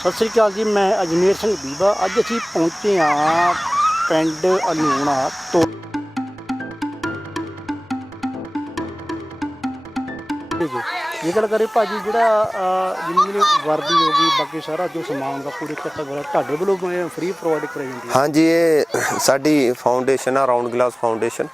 ਸਤਿ ਸ੍ਰੀ ਅਕਾਲ ਜੀ, ਮੈਂ ਅਜਮੇਰ ਸਿੰਘ ਬੀਬਾ। ਅੱਜ ਅਸੀਂ ਪਹੁੰਚੇ ਹਾਂ ਪਿੰਡ ਅਲੂਣਾ ਤੋਂ। ਇਹ ਗੱਲ ਕਰੇ ਭਾਜੀ ਜਿਹੜਾ ਜਿੰਨੀ ਮੇਰੀ ਵਰਦੀ ਹੋ ਗਈ ਬਾਕੀ ਸਾਰਾ ਜੋ ਸਮਾਨ ਦਾ ਪੂਰੀ ਕੱਟਾ ਵਗੈਰਾ ਤੁਹਾਡੇ ਵੱਲੋਂ ਫ੍ਰੀ ਪ੍ਰੋਵਾਈਡ ਕਰਾਈ ਜਾਂਦੀ ਹੈ? ਹਾਂਜੀ ਇਹ ਸਾਡੀ ਫਾਊਂਡੇਸ਼ਨ ਆ ਰਾਉਂਡ ਗਲਾਸ ਫਾਊਂਡੇਸ਼ਨ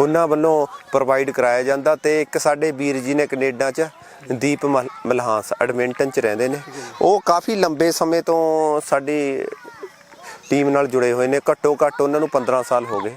ਉਹਨਾਂ ਵੱਲੋਂ ਪ੍ਰੋਵਾਈਡ ਕਰਾਇਆ ਜਾਂਦਾ ਤੇ ਇੱਕ ਸਾਡੇ ਵੀਰ ਜੀ ਨੇ ਕੈਨੇਡਾ 'ਚ ਦੀਪ ਮਲ- ਮਲਹਾਸ ਐਡਮਿੰਟਨ 'ਚ ਰਹਿੰਦੇ ਨੇ। ਉਹ ਕਾਫੀ ਲੰਬੇ ਸਮੇਂ ਤੋਂ ਸਾਡੀ ਟੀਮ ਨਾਲ ਜੁੜੇ ਹੋਏ ਨੇ। ਘੱਟੋ ਘੱਟ ਉਹਨਾਂ ਨੂੰ 15 ਸਾਲ ਹੋ ਗਏ।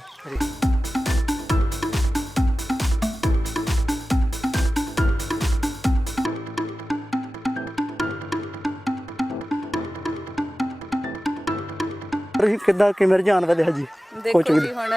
ਤੁਸੀਂ ਕਿੱਦਾਂ ਕਿਵੇਂ ਰੁਝਾਨ ਵਧਿਆ ਜੀ ਦੇਖੋ ਜੀ ਹੁਣ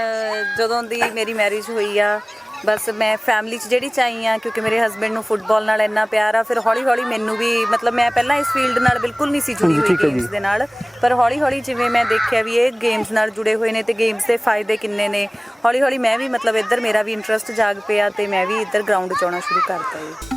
ਜਦੋਂ ਦੀ ਮੇਰੀ ਮੈਰਿਜ ਹੋਈ ਆ ਬਸ ਮੈਂ ਫੈਮਿਲੀ 'ਚ ਜਿਹੜੀ ਚਾਹੀ ਆ ਕਿਉਂਕਿ ਮੇਰੇ ਹਸਬੰਡ ਨੂੰ ਫੁੱਟਬਾਲ ਨਾਲ ਇੰਨਾ ਪਿਆਰ ਆ ਫਿਰ ਹੌਲੀ ਹੌਲੀ ਮੈਨੂੰ ਵੀ ਮਤਲਬ ਮੈਂ ਪਹਿਲਾਂ ਇਸ ਫੀਲਡ ਨਾਲ ਬਿਲਕੁਲ ਨਹੀਂ ਸੀ ਜੁੜੀ ਹੋਈ ਜੀ। ਗੇਮਸ ਦੇ ਨਾਲ ਪਰ ਹੌਲੀ ਹੌਲੀ ਜਿਵੇਂ ਮੈਂ ਦੇਖਿਆ ਵੀ ਇਹ ਗੇਮਸ ਨਾਲ ਜੁੜੇ ਹੋਏ ਨੇ ਤੇ ਗੇਮਸ ਦੇ ਫਾਇਦੇ ਕਿੰਨੇ ਨੇ ਹੌਲੀ ਹੌਲੀ ਮੈਂ ਵੀ ਮਤਲਬ ਇੱਧਰ ਮੇਰਾ ਵੀ ਇੰਟਰਸਟ ਜਾਗ ਪਿਆ ਤੇ ਮੈਂ ਵੀ ਇੱਧਰ ਗਰਾਊਂਡ 'ਚ ਆਉਣਾ ਸ਼ੁਰੂ ਕਰਤਾ ਜੀ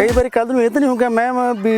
ਕਈ ਵਾਰੀ ਕੱਲ ਨੂੰ ਇਹ ਤਾਂ ਨਹੀਂ ਹੋ ਗਿਆ ਮੈਮ ਵੀ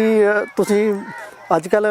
ਤੁਸੀਂ ਅੱਜ ਕੱਲ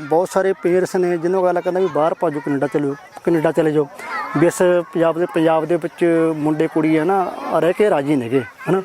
ਬਹੁਤ ਸਾਰੇ ਪੇਰੈਂਟਸ ਨੇ ਜਿਹਨਾਂ ਗੱਲ ਕਹਿੰਦਾ ਵੀ ਬਾਹਰ ਭਾਜੋ ਕੈਨੇਡਾ ਚਲੋ ਕੈਨੇਡਾ ਚਲੇ ਜਾਓ। ਵੀ ਇਸ ਪੰਜਾਬ ਦੇ ਪੰਜਾਬ ਦੇ ਵਿੱਚ ਮੁੰਡੇ ਕੁੜੀ ਹੈ ਨਾ ਰਹਿ ਕੇ ਰਾਜੀ ਨੇਗੇ ਹਨਾ?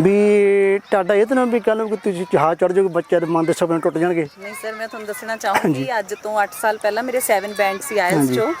ਵੀ ਤੁਹਾਡਾ ਇਹ ਤਾਂ ਨਾ ਵੀ ਕੱਲ ਨੂੰ ਕਿ ਤੁਸੀਂ ਜਹਾਜ਼ ਚੜ ਜਾਓਗੇ ਬੱਚਿਆਂ ਦੇ ਮਨ ਦੇ ਸੁਪਨੇ ਟੁੱਟ ਜਾਣਗੇ? ਨਹੀਂ ਸਰ ਮੈਂ ਤੁਹਾਨੂੰ ਦੱਸਣਾ ਚਾਹੂੰਗੀ ਅੱਜ ਤੋਂ 8 ਸਾਲ ਪਹਿਲਾਂ ਮੇਰੇ 7 ਬੈਂਡ ਸੀ ਆਇਲਸ। ਚੋਂ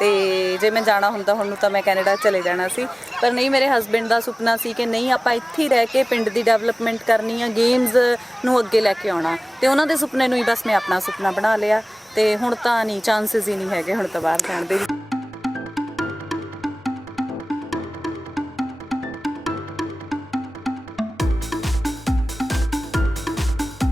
ਤੇ ਜੇ ਮੈਂ ਜਾਣਾ ਹੁੰਦਾ ਹੁਣ ਨੂੰ ਤਾਂ ਮੈਂ ਕੈਨੇਡਾ ਚਲੇ ਜਾਣਾ ਸੀ। ਪਰ ਨਹੀਂ, ਮੇਰੇ ਹਸਬੰਡ ਦਾ ਸੁਪਨਾ ਸੀ ਕਿ ਨਹੀਂ, ਆਪਾਂ ਇੱਥੇ ਹੀ ਰਹਿ ਕੇ ਪਿੰਡ ਦੀ ਡਿਵੈਲਪਮੈਂਟ ਕਰਨੀ ਆ ਗੇਮਸ ਨੂੰ ਅੱਗੇ ਲੈ ਕੇ ਆਉਣਾ। ਤੇ ਉਹਨਾਂ ਦੇ ਸੁਪਨੇ ਨੂੰ ਹੀ ਬਸ ਮੈਂ ਆਪਣਾ ਸੁਪਨਾ ਬਣਾ ਲਿਆ। ਤੇ ਹੁਣ ਤਾਂ ਨਹੀਂ ਚਾਂਸਸ ਹੀ ਨਹੀਂ ਹੈਗੇ ਹੁਣ ਤਾਂ ਬਾਹਰ ਜਾਣ ਦੇ।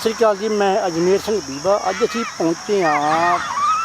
ਸਤਿ ਸ੍ਰੀ ਅਕਾਲ ਜੀ, ਮੈਂ ਅਜਮੇਰ ਸਿੰਘ ਬੀਬਾ। ਅੱਜ ਅਸੀਂ ਪਹੁੰਚੇ ਹਾਂ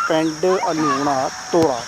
ਪਿੰਡ ਅਲੂਣਾ ਤੋੜਾ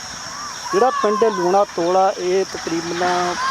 ਜਿਹੜਾ ਪਿੰਡ ਲੂਣਾ ਤੋਲਾ, ਇਹ ਤਕਰੀਬਨ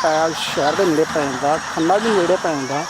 ਪੈਲ ਸ਼ਹਿਰ ਦੇ ਨੇੜੇ ਪੈ ਜਾਂਦਾ ਖੰਨਾ ਵੀ ਨੇੜੇ ਪੈ ਜਾਂਦਾ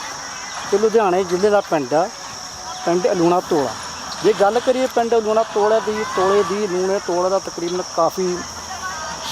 ਤੇ ਲੁਧਿਆਣੇ ਜ਼ਿਲ੍ਹੇ ਦਾ ਪਿੰਡ ਆ, ਪਿੰਡ ਅਲੂਣਾ ਤੋੜਾ ਜੇ ਗੱਲ ਕਰੀਏ ਪਿੰਡ ਲੂਣਾ ਤੋੜਾ ਦੀ, ਤੋਲੇ ਦੀ ਲੂਣੇ ਤੋੜਾ ਦਾ ਤਕਰੀਬਨ ਕਾਫੀ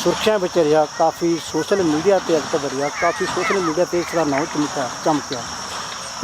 ਸੁਰਖੀਆਂ ਵਿੱਚ ਰਿਹਾ, ਕਾਫੀ ਸੋਸ਼ਲ ਮੀਡੀਆ ਤੇ ਐਕਟਿਵ ਰਿਹਾ ਕਾਫੀ ਸੋਸ਼ਲ ਮੀਡੀਆ ਤੇ ਇਸ ਦਾ ਨਾਮ ਚਮਕਿਆ ਚਮਕਿਆ।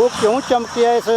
ਉਹ ਕਿਉਂ ਚਮਕਿਆ ਇਸ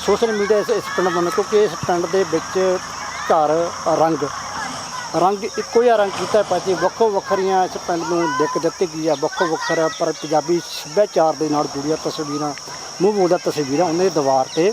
ਸੋਸ਼ਲ ਮੀਡੀਆ ਇਸ ਇਸ ਪਿੰਡ ਵੱਲੋਂ? ਕਿਉਂਕਿ ਇਸ ਪਿੰਡ ਦੇ ਵਿੱਚ ਘਰ ਰੰਗ ਰੰਗ ਇੱਕੋ ਜਿਹਾ ਰੰਗ ਕੀਤਾ ਪਾਜੀ ਵੱਖੋ ਵੱਖਰੀਆਂ ਇਸ ਪਿੰਡ ਨੂੰ ਦਿੱਕ ਦਿੱਤੀ ਗਈ ਆ। ਵੱਖੋ ਵੱਖਰਾ ਪਰ ਪੰਜਾਬੀ ਸੱਭਿਆਚਾਰ ਦੇ ਨਾਲ ਜੁੜੀਆਂ ਤਸਵੀਰਾਂ, ਮੂੰਹ ਬੋਲਦਾ ਤਸਵੀਰਾਂ ਉਹਨਾਂ ਦੀ ਦੀਵਾਰ ਤੇ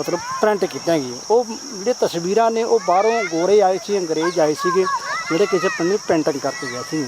ਮਤਲਬ ਪ੍ਰਿੰਟ ਕੀਤੀਆਂ ਗਈਆਂ। ਉਹ ਜਿਹੜੇ ਤਸਵੀਰਾਂ ਨੇ ਉਹ ਬਾਹਰੋਂ ਗੋਰੇ ਆਏ ਸੀ, ਅੰਗਰੇਜ਼ ਆਏ ਸੀਗੇ, ਜਿਹੜੇ ਕਿਸੇ ਪਿੰਡ ਨੂੰ ਪੇਂਟਿੰਗ ਕਰਕੇ ਗਏ ਸੀ।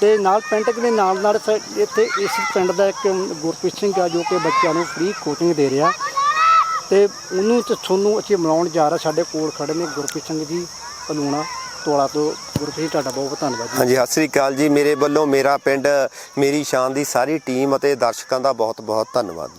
ਤੇ ਨਾਲ ਪੇਂਟਿੰਗ ਦੇ ਨਾਲ ਨਾਲ ਇੱਥੇ ਇਸ ਪਿੰਡ ਦਾ ਇੱਕ ਗੁਰਪ੍ਰੀਤ ਸਿੰਘ ਆ ਜੋ ਕਿ ਬੱਚਿਆਂ ਨੂੰ ਫ੍ਰੀ ਕੋਚਿੰਗ ਦੇ ਰਿਹਾ। ਤੇ ਉਹਨੂੰ ਤੇ ਤੁਹਾਨੂੰ ਅਸੀਂ ਮਿਲਾਉਣ ਜਾ ਰਹੇ ਸਾਡੇ ਕੋਲ ਖੜੇ ਨੇ ਗੁਰਪ੍ਰੀਤ ਸਿੰਘ ਜੀ ਅਲੂਣਾ ਤੋਲਾ ਤੋਂ। ਗੁਰਪ੍ਰੀਤ ਤੁਹਾਡਾ ਬਹੁਤ ਬਹੁਤ ਧੰਨਵਾਦ ਜੀ। ਹਾਂਜੀ ਸਤਿ ਸ੍ਰੀ ਅਕਾਲ ਜੀ। ਮੇਰੇ ਵੱਲੋਂ ਮੇਰਾ ਪਿੰਡ ਮੇਰੀ ਸ਼ਾਨ ਦੀ ਸਾਰੀ ਟੀਮ ਅਤੇ ਦਰਸ਼ਕਾਂ ਦਾ ਬਹੁਤ ਬਹੁਤ ਧੰਨਵਾਦ।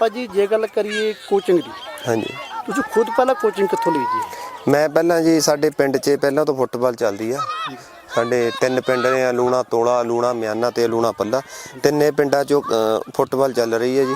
ਭਾਜੀ ਜੇ ਗੱਲ ਕਰੀਏ ਕੋਚਿੰਗ ਦੀ ਹਾਂਜੀ। ਤੁਸੀਂ ਖੁਦ ਪਹਿਲਾਂ ਕੋਚਿੰਗ ਕਿੱਥੋਂ ਲਈ ਜੀ? ਮੈਂ ਪਹਿਲਾਂ ਜੀ ਸਾਡੇ ਪਿੰਡ 'ਚ ਪਹਿਲਾਂ ਤੋਂ ਫੁੱਟਬਾਲ ਚੱਲਦੀ ਆ। ਸਾਡੇ ਤਿੰਨ ਪਿੰਡ ਨੇ ਲੂਣਾ ਤੋਲਾ, ਲੂਣਾ ਮਿਆਨਾ ਤੇ ਲੂਣਾ ਪੱਲਾ। ਤਿੰਨੇ ਪਿੰਡਾਂ 'ਚੋਂ ਫੁੱਟਬਾਲ ਚੱਲ ਰਹੀ ਹੈ ਜੀ।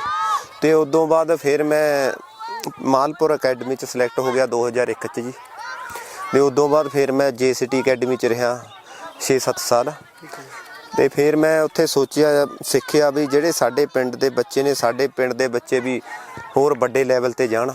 ਤੇ ਉਦੋਂ ਬਾਅਦ ਫਿਰ ਮੈਂ ਮਾਲਪੁਰ ਅਕੈਡਮੀ 'ਚ ਸਿਲੈਕਟ ਹੋ ਗਿਆ 2001 'ਚ ਜੀ। ਤੇ ਉਦੋਂ ਬਾਅਦ ਫਿਰ ਮੈਂ ਜੇਸੀਟੀ ਅਕੈਡਮੀ 'ਚ ਰਿਹਾ 6-7 ਸਾਲ। ਤੇ ਫਿਰ ਮੈਂ ਉੱਥੇ ਸੋਚਿਆ, ਸਿੱਖਿਆ ਵੀ ਜਿਹੜੇ ਸਾਡੇ ਪਿੰਡ ਦੇ ਬੱਚੇ ਨੇ, ਸਾਡੇ ਪਿੰਡ ਦੇ ਬੱਚੇ ਵੀ ਹੋਰ ਵੱਡੇ ਲੈਵਲ ਤੇ ਜਾਣ।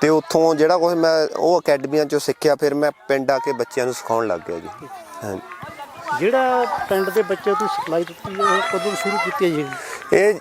ਤੇ ਉੱਥੋਂ ਜਿਹੜਾ ਕੁਝ ਮੈਂ ਉਹ ਅਕੈਡਮੀਆਂ ਚੋਂ ਸਿੱਖਿਆ, ਫਿਰ ਮੈਂ ਪਿੰਡ ਆ ਕੇ ਬੱਚਿਆਂ ਨੂੰ ਸਿਖਾਉਣ ਲੱਗ ਗਿਆ ਜੀ। ਹਾਂਜੀ। ਜਿਹੜਾ ਪਿੰਡ ਦੇ ਬੱਚੇ ਤੋਂ ਸਿਖਲਾਈ ਦਿੱਤੀ ਹੈ ਉਹ ਕਦੋਂ ਸ਼ੁਰੂ ਕੀਤੀ ਹੈ ਜੀ? ਇਹ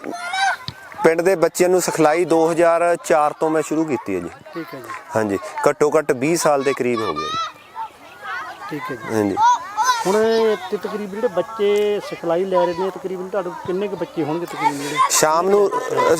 ਪਿੰਡ ਦੇ ਬੱਚਿਆਂ ਨੂੰ ਸਿਖਲਾਈ 2004 ਤੋਂ ਮੈਂ ਸ਼ੁਰੂ ਕੀਤੀ ਹੈ ਜੀ। ਠੀਕ ਹੈ ਜੀ। ਹਾਂਜੀ ਘੱਟੋ ਘੱਟ 20 ਸਾਲ ਦੇ ਕਰੀਬ ਹੋ ਗਏ ਜੀ। ਠੀਕ ਹੈ ਜੀ। ਹਾਂਜੀ। ਹੁਣ ਤੇ ਤਕਰੀਬਨ ਜਿਹੜੇ ਬੱਚੇ ਸਿਖਲਾਈ ਲੈ ਰਹੇ ਨੇ ਤਕਰੀਬਨ ਤੁਹਾਡੇ ਕਿੰਨੇ ਕੁ ਬੱਚੇ ਹੋਣਗੇ ਤਕਰੀਬਨ ਜਿਹੜੇ? ਸ਼ਾਮ ਨੂੰ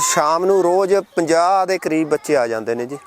ਸ਼ਾਮ ਨੂੰ ਰੋਜ਼ 50 ਦੇ ਕਰੀਬ ਬੱਚੇ ਆ ਜਾਂਦੇ ਨੇ ਜੀ।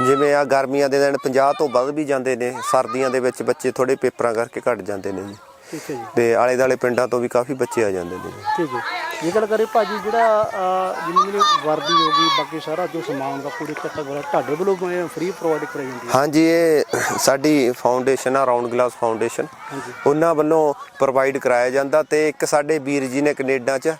ਜਿਵੇਂ ਆ ਗਰਮੀਆਂ ਦੇ ਦਿਨ 50 ਤੋਂ ਵੱਧ ਵੀ ਜਾਂਦੇ ਨੇ ਸਰਦੀਆਂ ਦੇ ਵਿੱਚ ਬੱਚੇ ਥੋੜੇ ਪੇਪਰਾਂ ਕਰਕੇ ਘਟ ਜਾਂਦੇ ਨੇ ਜੀ। ਠੀਕ ਹੈ ਜੀ। ਤੇ ਆਲੇ ਦਾਲੇ ਪਿੰਡਾਂ ਤੋਂ ਵੀ ਕਾਫੀ ਬੱਚੇ ਆ ਜਾਂਦੇ ਨੇ ਠੀਕ ਹੈ। ਜੇ ਗੱਲ ਕਰੇ ਭਾਜੀ ਜਿਹੜਾ ਅਹ, ਜਿੰਨੀ ਜਿਹੜੀ ਵਰਦੀ ਹੋ ਗਈ ਬਾਕੀ ਸਾਰਾ ਜੋ ਸਮਾਨ ਦਾ ਪੂਰੀ ਕੱਟਾ ਵਗੈਰਾ ਤੁਹਾਡੇ ਵੱਲੋਂ ਫ੍ਰੀ ਪ੍ਰੋਵਾਈਡ ਕਰਾਈ ਜਾਂਦੀ ਹੈ? ਹਾਂਜੀ ਇਹ ਸਾਡੀ ਫਾਊਂਡੇਸ਼ਨ ਆ ਰਾਉਂਡ ਗਲਾਸ ਫਾਊਂਡੇਸ਼ਨ ਹਾਂਜੀ। ਉਹਨਾਂ ਵੱਲੋਂ ਪ੍ਰੋਵਾਈਡ ਕਰਾਇਆ ਜਾਂਦਾ ਤੇ ਇੱਕ ਸਾਡੇ ਵੀਰ ਜੀ ਨੇ ਕੈਨੇਡਾ 'ਚ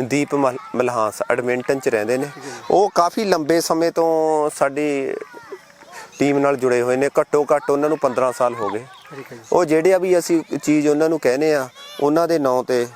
ਦੀਪ ਮਲ- ਮਲਹਾਸ ਐਡਮਿੰਟਨ 'ਚ ਰਹਿੰਦੇ ਨੇ। ਉਹ ਕਾਫੀ ਲੰਬੇ ਸਮੇਂ ਤੋਂ ਸਾਡੀ ਟੀਮ ਨਾਲ ਜੁੜੇ ਹੋਏ ਨੇ ਘੱਟੋ ਘੱਟ ਉਹਨਾਂ ਨੂੰ 15 ਸਾਲ ਹੋ ਗਏ। ਉਹ ਜਿਹੜੇ ਆ ਵੀ ਅਸੀਂ ਚੀਜ਼ ਉਹਨਾਂ ਨੂੰ ਕਹਿੰਦੇ ਆ ਉਹਨਾਂ ਦੇ ਨਾਂ ਤੇ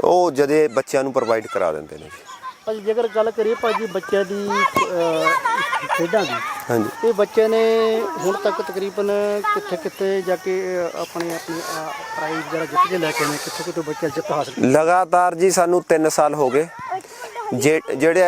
ਉਹ ਜਦੇ ਬੱਚਿਆਂ ਨੂੰ ਪ੍ਰੋਵਾਈਡ ਕਰਾ ਦਿੰਦੇ ਨੇ। ਜੀ ਭਾਜੀ ਜੇਕਰ ਗੱਲ ਕਰੀਏ ਭਾਜੀ ਬੱਚਿਆਂ ਦੀ ਅਹ, ਖੇਡਾਂ ਦੀ ਹਾਂਜੀ। ਇਹ ਬੱਚੇ ਨੇ ਹੁਣ ਤੱਕ ਤਕਰੀਬਨ ਕਿੱਥੇ ਕਿੱਥੇ ਜਾ ਕੇ ਅਹ, ਆਪਣੇ ਆਪਣੇ ਪ੍ਰਾਈਜ਼ ਵਗੈਰਾ ਜਿੱਤ ਕੇ ਲੈ ਕੇ ਆਏ ਕਿੱਥੇ ਕਿੱਥੇ ਬੱਚੇ ਜਿੱਤ ਹਾਸਲ? ਲਗਾਤਾਰ ਜੀ ਸਾਨੂੰ 3 ਸਾਲ ਹੋ ਗਏ। ਜੇ ਜਿਹੜੇ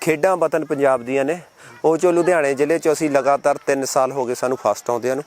ਖੇਡਾਂ ਵਤਨ ਪੰਜਾਬ ਦੀਆਂ ਨੇ ਉਹ ਚੋਂ ਲੁਧਿਆਣੇ ਜ਼ਿਲ੍ਹੇ ਚੋਂ ਅਸੀਂ ਲਗਾਤਾਰ 3 ਸਾਲ ਹੋ ਗਏ ਸਾਨੂੰ ਫਸਟ ਆਉਂਦਿਆਂ ਨੂੰ।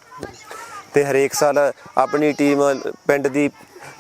ਤੇ ਹਰੇਕ ਸਾਲ ਆਪਣੀ ਟੀਮ ਪਿੰਡ ਦੀ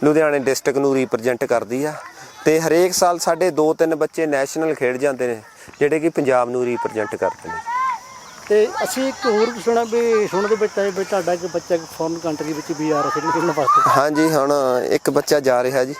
ਲੁਧਿਆਣੇ ਡਿਸਟ੍ਰਿਕਟ ਨੂੰ ਰਿਪਰੈਜ਼ੈਂਟ ਕਰਦੀ ਆ। ਤੇ ਹਰੇਕ ਸਾਲ ਸਾਡੇ 2-3 ਬੱਚੇ ਨੈਸ਼ਨਲ ਖੇਡ ਜਾਂਦੇ ਨੇ ਜਿਹੜੇ ਕਿ ਪੰਜਾਬ ਨੂੰ ਰਿਪਰੈਜ਼ੈਂਟ ਕਰਦੇ ਨੇ। ਤੇ ਅਸੀਂ ਇੱਕ ਹੋਰ ਵੀ ਸੁਣਾ ਵੀ ਸੁਣ ਦੇ ਵਿੱਚ ਆਏ ਵੀ ਤੁਹਾਡਾ ਇੱਕ ਬੱਚਾ ਫੋਰਨ ਕੰਟਰੀ ਵਿੱਚ ਵੀ ਆ ਰਿਹਾ ਖੇਡਣ ਖੇਡਣ ਵਾਸਤੇ। ਹਾਂਜੀ ਹੁਣ ਇੱਕ ਬੱਚਾ ਜਾ ਰਿਹਾ ਜੀ।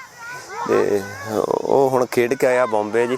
ਤੇ ਉਹ ਹੁਣ ਖੇਡ ਕੇ ਆਇਆ ਬੰਬੇ ਜੀ।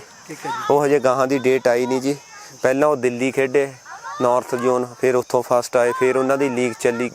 ਉਹ ਹਜੇ ਗਾਹਾਂ ਦੀ ਡੇਟ ਆਈ ਨਹੀਂ ਜੀ। ਪਹਿਲਾਂ ਉਹ ਦਿੱਲੀ ਖੇਡੇ ਨਾਰਥ ਜ਼ੋਨ ਫਿਰ ਉੱਥੋਂ ਫਸਟ ਆਏ ਫਿਰ ਉਹਨਾਂ ਦੀ ਲੀਗ ਚੱਲੀ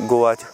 ਗੋਆ 'ਚ।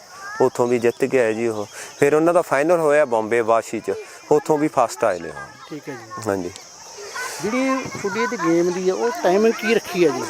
ਉੱਥੋਂ ਵੀ ਜਿੱਤ ਕੇ ਆਏ ਜੀ ਉਹ। ਫਿਰ ਉਹਨਾਂ ਦਾ ਫਾਈਨਲ ਹੋਇਆ ਬੰਬੇ ਵਾਸ਼ੀ 'ਚ। ਉੱਥੋਂ ਵੀ ਫਸਟ ਆਏ ਨੇ। ਠੀਕ ਹੈ ਜੀ। ਹਾਂਜੀ। ਜਿਹੜੀ ਛੁੱਟੀ ਦੀ ਗੇਮ ਦੀ ਹੈ ਉਹ ਟਾਈਮਿੰਗ ਕੀ ਰੱਖੀ ਹੈ ਜੀ?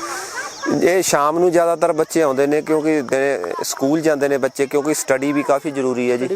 ਇਹ ਸ਼ਾਮ ਨੂੰ ਜ਼ਿਆਦਾਤਰ ਬੱਚੇ ਆਉਂਦੇ ਨੇ ਕਿਉਂਕਿ ਸਕੂਲ ਜਾਂਦੇ ਨੇ ਬੱਚੇ ਕਿਉਂਕਿ ਸਟੱਡੀ ਵੀ ਕਾਫੀ ਜ਼ਰੂਰੀ ਹੈ ਜੀ।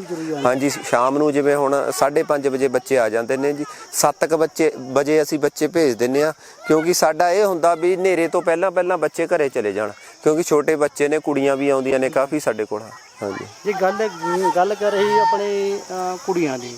ਹਾਂਜੀ ਸ਼ਾਮ ਨੂੰ ਜਿਵੇਂ ਹੁਣ 5:30 ਵਜੇ ਬੱਚੇ ਆ ਜਾਂਦੇ ਨੇ ਜੀ। 7:00 ਬੱਚੇ ਵਜੇ ਅਸੀਂ ਬੱਚੇ ਭੇਜ ਦਿੰਨੇ ਆ ਕਿਉਂਕਿ ਸਾਡਾ ਇਹ ਹੁੰਦਾ ਵੀ ਹਨੇਰੇ ਤੋਂ ਪਹਿਲਾਂ ਪਹਿਲਾਂ ਬੱਚੇ ਘਰੇ ਚਲੇ ਜਾਣ ਕਿਉਂਕਿ ਛੋਟੇ ਬੱਚੇ ਨੇ ਕੁੜੀਆਂ ਵੀ ਆਉਂਦੀਆਂ ਨੇ ਕਾਫੀ ਸਾਡੇ ਕੋਲ। ਹਾਂਜੀ। ਜੇ ਗੱਲ ਗੱਲ ਕਰ ਰਹੀ ਆਪਣੇ ਕੁੜੀਆਂ ਦੀ।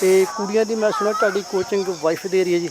ਤੇ ਕੁੜੀਆਂ ਦੀ ਮੈਂ ਸੁਣਿਆ ਤੁਹਾਡੀ ਕੋਚਿੰਗ ਵਾਈਫ ਦੇ ਰਹੀ ਹੈ ਜੀ।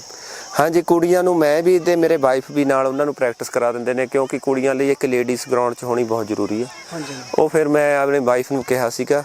ਹਾਂਜੀ ਕੁੜੀਆਂ ਨੂੰ ਮੈਂ ਵੀ ਤੇ ਮੇਰੇ ਵਾਈਫ ਵੀ ਨਾਲ ਉਹਨਾਂ ਨੂੰ ਪ੍ਰੈਕਟਿਸ ਕਰਾ ਦਿੰਦੇ ਨੇ ਕਿਉਂਕਿ ਕੁੜੀਆਂ ਲਈ ਇੱਕ ਲੇਡੀਜ਼ ਗਰਾਊਂਡ 'ਚ ਹੋਣੀ ਬਹੁਤ ਜ਼ਰੂਰੀ ਹੈ। ਹਾਂਜੀ। ਉਹ ਫਿਰ ਮੈਂ ਆਪਣੀ ਵਾਈਫ ਨੂੰ ਕਿਹਾ ਸੀਗਾ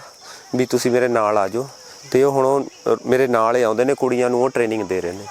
ਵੀ ਤੁਸੀਂ ਮੇਰੇ ਨਾਲ ਆ ਜਾਓ ਤੇ ਉਹ ਹੁਣ ਉਹ ਮੇਰੇ ਨਾਲ ਹੀ ਆਉਂਦੇ ਨੇ ਕੁੜੀਆਂ ਨੂੰ ਉਹ ਟ੍ਰੇਨਿੰਗ ਦੇ ਰਹੇ ਨੇ।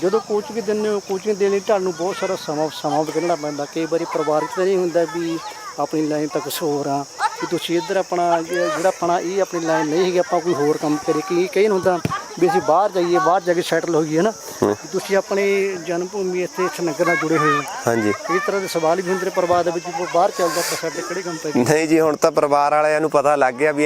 ਜਦੋਂ ਕੋਚਿੰਗ ਦਿੰਦੇ ਹੋ ਕੋਚਿੰਗ ਦੇਣ ਲਈ ਤੁਹਾਨੂੰ ਬਹੁਤ ਸਾਰਾ ਸਮਾਂ ਸਮਾਂ ਕੱਢਣਾ ਪੈਂਦਾ। ਕਈ ਵਾਰੀ ਪਰਿਵਾਰ 'ਚ ਤਾਂ ਨਹੀਂ ਹੁੰਦਾ ਵੀ ਆਪਣੀ ਲਾਈਨ ਤੱਕ ਹੋਰ ਆ ਕਿ ਤੁਸੀਂ ਇੱਧਰ ਆਪਣਾ ਜਿਹੜਾ ਆਪਣਾ ਇਹ ਆਪਣੀ ਲਾਈਨ ਨਹੀਂ ਹੈਗੀ ਆਪਾਂ ਕੋਈ ਹੋਰ ਕੰਮ ਕਰੇ ਕੀ ਕਈ ਹੁੰਦਾ ਵੀ ਅਸੀਂ ਬਾਹਰ ਜਾਈਏ ਬਾਹਰ ਜਾ ਕੇ ਸੈਟਲ ਹੋਈਏ ਨਾ ਵੀ ਤੁਸੀਂ ਆਪਣੀ ਜਨਮ ਭੂਮੀ ਇੱਥੇ ਇਸ ਨਗਰ ਨਾਲ ਜੁੜੇ ਹੋਏ ਹੋ। ਹਾਂਜੀ। ਇਸ ਤਰ੍ਹਾਂ ਦੇ ਸਵਾਲ ਵੀ ਹੁੰਦੇ ਨੇ ਪਰਿਵਾਰ ਦੇ ਵਿੱਚ ਵੀ ਬਾਹਰ ਚੱਲਦਾ ਤਾਂ ਸਾਡੇ ਕਿਹੜੇ ਕੰਮ ਪੈ ਨਹੀਂ ਜੀ ਹੁਣ ਤਾਂ ਪਰਿਵਾਰ ਵਾਲਿਆਂ ਨੂੰ ਪਤਾ ਲੱਗ ਗਿਆ ਵੀ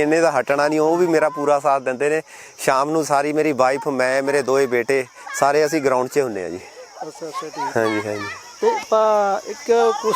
ਇਹਨੇ ਤਾਂ ਹਟਣਾ ਨਹੀਂ ਉਹ ਵੀ ਮੇਰਾ ਪੂਰਾ ਸਾਥ ਦਿੰਦੇ ਨੇ। ਸ਼ਾਮ ਨੂੰ ਸਾਰੀ ਮੇਰੀ ਵਾਈਫ ਮੈਂ ਮੇਰੇ ਦੋਏ ਬੇਟੇ ਸਾਰੇ ਅਸੀਂ ਗਰਾਊਂਡ 'ਚ ਹੁੰਨੇ ਆ ਜੀ। ਅੱਛਾ ਅੱਛਾ ਠੀਕ ਹਾਂਜੀ ਹਾਂਜੀ। ਤੇ ਆਪਾਂ ਇੱਕ ਕੁਝ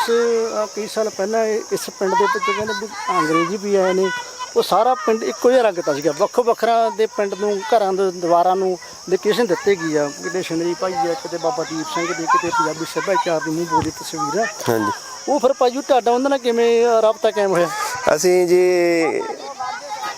ਕਈ ਸਾਲ ਪਹਿਲਾਂ ਇਸ ਪਿੰਡ ਦੇ ਵਿੱਚ ਕਹਿੰਦੇ ਅੰਗਰੇਜ਼ੀ ਵੀ ਆਏ ਨੇ ਉਹ ਸਾਰਾ ਪਿੰਡ ਇੱਕੋ ਜਿਹਾ ਰੰਗ ਦਾ ਸੀਗਾ। ਵੱਖੋ ਵੱਖਰਾ ਦੇ ਪਿੰਡ ਨੂੰ ਘਰਾਂ ਦੇ ਦੀਵਾਰਾਂ ਨੂੰ ਲੋਕੇਸ਼ਨ ਦਿੱਤੇ ਗਈ ਆ। ਕਿਤੇ ਸ਼ਿੰਦਰੀ ਭਾਈ ਆ ਕਿਤੇ ਬਾਬਾ ਦੀਪ ਸਿੰਘ ਦੀ ਕਿਤੇ ਪੰਜਾਬੀ ਸੱਭਿਆਚਾਰ ਦੀ ਮੂੰਹ ਬੋਲੀ ਤਸਵੀਰ। ਆ ਹਾਂਜੀ। ਉਹ ਫਿਰ ਭਾਈ ਜੀ ਤੁਹਾਡਾ ਉਹਨਾਂ ਨਾਲ ਕਿਵੇਂ ਰਾਬਤਾ ਕਾਇਮ ਹੋਇਆ? ਅਸੀਂ ਜੀ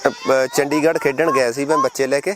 ਅ, ਚੰਡੀਗੜ੍ਹ ਖੇਡਣ ਗਏ ਸੀ ਮੈਂ ਬੱਚੇ ਲੈ ਕੇ।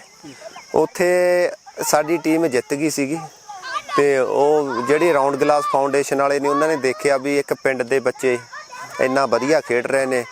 ਉੱਥੇ ਸਾਡੀ ਟੀਮ ਜਿੱਤ ਗਈ ਸੀਗੀ। ਤੇ ਉਹ ਜਿਹੜੀ ਰਾਉਂਡ ਗਲਾਸ ਫਾਊਂਡੇਸ਼ਨ ਵਾਲੇ ਨੇ ਉਹਨਾਂ ਨੇ ਦੇਖਿਆ ਵੀ ਇੱਕ ਪਿੰਡ ਦੇ ਬੱਚੇ ਇੰਨਾ ਵਧੀਆ ਖੇਡ ਰਹੇ ਨੇ।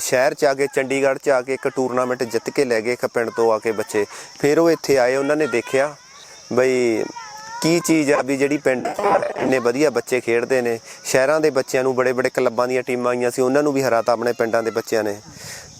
ਸ਼ਹਿਰ ਚ ਆ ਕੇ, ਚੰਡੀਗੜ੍ਹ ਚ ਆ ਕੇ ਇੱਕ ਟੂਰਨਾਮੈਂਟ ਜਿੱਤ ਕੇ ਲੈ ਗਏ ਇੱਕ ਪਿੰਡ ਤੋਂ ਆ ਕੇ ਬੱਚੇ। ਫਿਰ ਉਹ ਇੱਥੇ ਆਏ, ਉਹਨਾਂ ਨੇ ਦੇਖਿਆ ਬਈ ਕੀ ਚੀਜ਼ ਆ ਵੀ ਜਿਹੜੀ ਪਿੰਡ ਨੇ ਵਧੀਆ ਬੱਚੇ ਖੇਡਦੇ ਨੇ। ਸ਼ਹਿਰਾਂ ਦੇ ਬੱਚਿਆਂ ਨੂੰ ਬੜੇ ਬੜੇ ਕਲੱਬਾਂ ਦੀਆਂ ਟੀਮਾਂ ਆਈਆਂ ਸੀ, ਉਹਨਾਂ ਨੂੰ ਵੀ ਹਰਾਤਾ ਆਪਣੇ ਪਿੰਡਾਂ ਦੇ ਬੱਚਿਆਂ ਨੇ।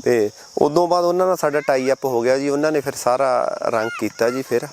ਤੇ ਉਦੋਂ ਬਾਅਦ ਉਹਨਾਂ ਨਾਲ ਸਾਡਾ ਟਾਈ ਅਪ ਹੋ ਗਿਆ ਜੀ, ਉਹਨਾਂ ਨੇ ਫਿਰ ਸਾਰਾ ਰੰਗ ਕੀਤਾ ਜੀ ਫਿਰ।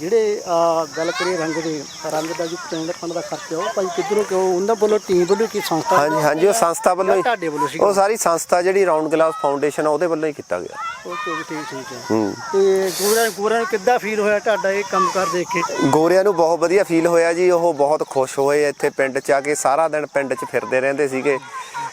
ਜਿਹੜੇ ਆ ਗੱਲ ਕਰੀਏ ਰੰਗ ਦੇ ਰੰਗ ਦਾ ਜੋ ਪਿੰਡ ਪਿੰਡ ਦਾ ਖਰਚਾ ਉਹ ਭਾਈ ਕਿੱਧਰੋਂ ਕਿਉਂ ਉਹਨਾਂ ਵੱਲੋਂ ਟੀਮ ਵੱਲੋਂ ਕੀ ਸੰਸਥਾ ਹਾਂਜੀ ਹਾਂਜੀ ਉਹ ਸੰਸਥਾ ਵੱਲੋਂ ਹੀ ਤੁਹਾਡੇ ਵੱਲੋਂ ਸੀ ਉਹ ਸਾਰੀ ਸੰਸਥਾ ਜਿਹੜੀ ਰਾਉਂਡ ਗਲਾਸ ਫਾਊਂਡੇਸ਼ਨ ਆ ਉਹਦੇ ਵੱਲੋਂ ਹੀ ਕੀਤਾ ਗਿਆ। ਓਕੇ ਓਕੇ, ਠੀਕ ਠੀਕ ਹੈ। ਹੂੰ। ਤੇ ਗੋਰਾ ਗੋਰਾ ਨੂੰ ਕਿੱਦਾਂ ਫੀਲ ਹੋਇਆ ਤੁਹਾਡਾ ਇਹ ਕੰਮ ਕਰ ਦੇਖ ਕੇ? ਗੋਰਿਆਂ ਨੂੰ ਬਹੁਤ ਵਧੀਆ ਫੀਲ ਹੋਇਆ ਜੀ ਉਹ ਬਹੁਤ ਖੁਸ਼ ਹੋਏ ਇੱਥੇ ਪਿੰਡ 'ਚ ਆ ਕੇ ਸਾਰਾ ਦਿਨ ਪਿੰਡ 'ਚ ਫਿਰਦੇ ਰਹਿੰਦੇ ਸੀਗੇ।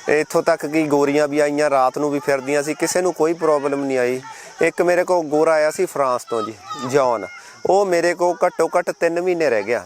ਇੱਥੋਂ ਤੱਕ ਕਿ ਗੋਰੀਆਂ ਵੀ ਆਈਆਂ ਰਾਤ ਨੂੰ ਵੀ ਫਿਰਦੀਆਂ ਸੀ ਕਿਸੇ ਨੂੰ ਕੋਈ ਪ੍ਰੋਬਲਮ ਨਹੀਂ ਆਈ। ਇੱਕ ਮੇਰੇ ਕੋਲ ਗੋਰਾ ਆਇਆ ਸੀ ਫਰਾਂਸ ਤੋਂ ਜੀ ਜੌਨ ਉਹ ਮੇਰੇ ਕੋਲ ਘੱਟੋ ਘੱਟ 3 ਮਹੀਨੇ ਰਹਿ ਗਿਆ।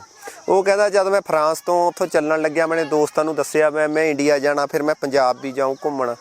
ਉਹ ਕਹਿੰਦਾ ਜਦ ਮੈਂ ਫਰਾਂਸ ਤੋਂ ਉੱਥੋਂ ਚੱਲਣ ਲੱਗਿਆ ਮੈਨੇ ਦੋਸਤਾਂ ਨੂੰ ਦੱਸਿਆ ਮੈਂ ਮੈਂ ਇੰਡੀਆ ਜਾਣਾ ਫਿਰ ਮੈਂ ਪੰਜਾਬ ਵੀ ਜਾਊਂ ਘੁੰਮਣ।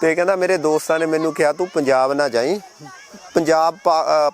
ਤੇ ਕਹਿੰਦਾ ਮੇਰੇ ਦੋਸਤਾਂ ਨੇ ਮੈਨੂੰ ਕਿਹਾ ਤੂੰ ਪੰਜਾਬ ਨਾ ਜਾਈਂ। ਪੰਜਾਬ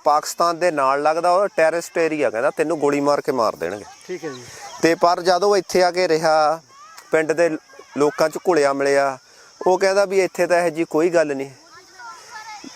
ਪਾਕਿਸਤਾਨ ਦੇ ਨਾਲ ਲੱਗਦਾ ਉਹ ਟੈਰਰਿਸਟ ਏਰੀਆ ਕਹਿੰਦਾ ਤੈਨੂੰ ਗੋਲੀ ਮਾਰ ਕੇ ਮਾਰ ਦੇਣਗੇ। ਠੀਕ ਹੈ ਜੀ। ਤੇ ਪਰ ਜਦੋਂ ਇੱਥੇ ਆ ਕੇ ਰਿਹਾ ਪਿੰਡ ਦੇ ਲੋਕਾਂ 'ਚ ਘੁਲਿਆ ਮਿਲਿਆ ਉਹ ਕਹਿੰਦਾ ਵੀ ਇੱਥੇ ਤਾਂ ਇਹੋ ਜੀ ਕੋਈ ਗੱਲ ਨਹੀਂ।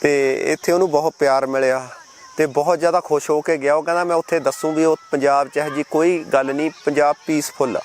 ਤੇ ਇੱਥੇ ਉਹਨੂੰ ਬਹੁਤ ਪਿਆਰ ਮਿਲਿਆ। ਤੇ ਬਹੁਤ ਜ਼ਿਆਦਾ ਖੁਸ਼ ਹੋ ਕੇ ਗਿਆ। ਉਹ ਕਹਿੰਦਾ ਮੈਂ ਉੱਥੇ ਦੱਸੂ ਵੀ ਉਹ ਪੰਜਾਬ 'ਚ ਇਹੋ ਜੀ ਕੋਈ ਗੱਲ ਨਹੀਂ ਪੰਜਾਬ ਪੀਸਫੁਲ ਆ।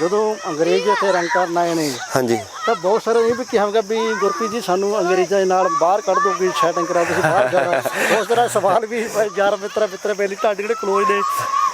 ਜਦੋਂ ਅੰਗਰੇਜ਼ ਇੱਥੇ ਰੰਗ ਕਰਨ ਆਏ ਨੇ ਹਾਂਜੀ। ਤਾਂ ਬਹੁਤ ਸਾਰੇ ਇਹ ਵੀ ਕਿਹਾ ਹੋਗਾ ਵੀ ਗੁਰਪ੍ਰੀਤ ਜੀ ਸਾਨੂੰ ਅੰਗਰੇਜ਼ਾਂ ਦੇ ਨਾਲ ਬਾਹਰ ਕੱਢ ਦਿਓ ਵੀ ਸੈਟਿੰਗ ਕਰਾ ਦਿਓ ਤੁਸੀਂ ਬਾਹਰ ਜਾਣਾ ਬਹੁਤ ਸਾਰਾ ਸਵਾਲ ਵੀ ਯਾਰ ਮਿੱਤਰਾ ਮਿੱਤਰਾ ਪਹਿਲੀ ਤੁਹਾਡੇ ਜਿਹੜੇ ਕਲੋਜ਼ ਨੇ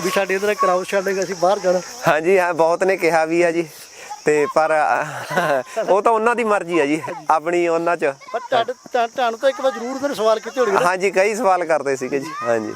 ਵੀ ਸਾਡੇ ਇਧਰ ਕਰਾਓ ਸੈਟਿੰਗ ਅਸੀਂ ਬਾਹਰ ਜਾਣਾ। ਹਾਂਜੀ ਹਾਂ ਬਹੁਤ ਨੇ ਕਿਹਾ ਵੀ ਆ ਜੀ। ਤੇ ਪਰ ਉਹ ਤਾਂ ਉਹਨਾਂ ਦੀ ਮਰਜ਼ੀ ਆ ਜੀ ਆਪਣੀ ਉਹਨਾਂ 'ਚ। ਪਰ ਤੁਹਾਡੇ ਤੁਹਾ- ਤੁਹਾਨੂੰ ਤਾਂ ਇੱਕ ਵਾਰ ਜ਼ਰੂਰ ਨੇ ਸਵਾਲ ਕੀਤੇ ਹੋਣਗੇ। ਹਾਂਜੀ ਕਈ ਸਵਾਲ ਕਰਦੇ ਸੀਗੇ ਜੀ ਹਾਂਜੀ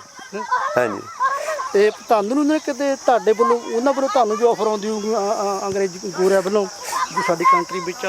ਹਾਂਜੀ। ਤੇ ਤੁਹਾਨੂੰ ਨੇ ਕਿਤੇ ਤੁਹਾਡੇ ਵੱਲੋਂ ਉਹਨਾਂ ਵੱਲੋਂ ਤੁਹਾਨੂੰ ਵੀ ਆਫਰ ਆਉਂਦੀ ਹੋਊਗੀ ਅੰਗਰੇਜ਼ ਗੋਰਿਆਂ ਵੱਲੋਂ ਵੀ ਸਾਡੀ ਕੰਟਰੀ ਵਿੱਚ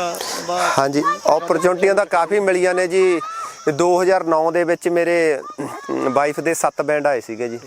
ਹਾਂਜੀ ਓਪਰਚੁਨਿਟੀਆਂ ਤਾਂ ਕਾਫੀ ਮਿਲੀਆਂ ਨੇ ਜੀ। 2009 ਦੇ ਵਿੱਚ ਮੇਰੇ ਵਾਈਫ ਦੇ 7 ਬੈਂਡ ਆਏ ਸੀਗੇ ਜੀ।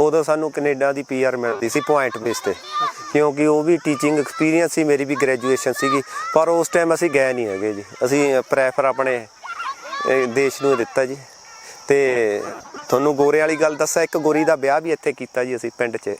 ਉਦੋਂ ਸਾਨੂੰ ਕੈਨੇਡਾ ਦੀ ਪੀਆਰ ਮਿਲਦੀ ਸੀ ਪੁਆਇੰਟ ਬੇਸ ਤੇ। ਕਿਉਂਕਿ ਉਹ ਵੀ ਟੀਚਿੰਗ ਐਕਸਪੀਰੀਅੰਸ ਸੀ ਮੇਰੀ ਵੀ ਗ੍ਰੈਜੂਏਸ਼ਨ ਸੀਗੀ ਪਰ ਉਸ ਟਾਈਮ ਅਸੀਂ ਗਏ ਨਹੀਂ ਹੈਗੇ ਜੀ। ਅਸੀਂ ਪ੍ਰੈਫਰ ਆਪਣੇ ਦੇਸ਼ ਨੂੰ ਦਿੱਤਾ ਜੀ। ਤੇ ਤੁਹਾਨੂੰ ਗੋਰੇ ਵਾਲੀ ਗੱਲ ਦੱਸਾਂ ਇੱਕ ਗੋਰੀ ਦਾ ਵਿਆਹ ਵੀ ਇੱਥੇ ਕੀਤਾ ਜੀ ਅਸੀਂ ਪਿੰਡ 'ਚ।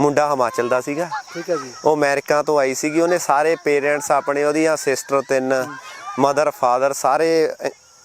ਮੁੰਡਾ ਹਿਮਾਚਲ ਦਾ ਸੀਗਾ। ਠੀਕ ਹੈ ਜੀ। ਉਹ ਅਮਰੀਕਾ ਤੋਂ ਆਈ ਸੀਗੀ। ਉਹਨੇ ਸਾਰੇ ਪੇਰੈਂਟਸ ਆਪਣੇ ਉਹਦੀਆਂ ਸਿਸਟਰ ਤਿੰਨ ਮਦਰ ਫਾਦਰ ਸਾਰੇ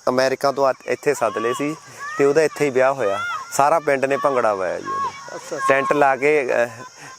ਅਮਰੀਕਾ ਤੋਂ ਇੱਥੇ ਸੱਦ ਲਏ ਸੀ ਤੇ ਉਹਦਾ ਇੱਥੇ ਹੀ ਵਿਆਹ ਹੋਇਆ। ਸਾਰਾ ਪਿੰਡ ਨੇ ਭੰਗੜਾ ਪਾਇਆ ਜੀ ਉਹਦੇ। ਟੈਂਟ ਲਾ ਕੇ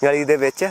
ਗਲੀ ਦੇ ਵਿੱਚ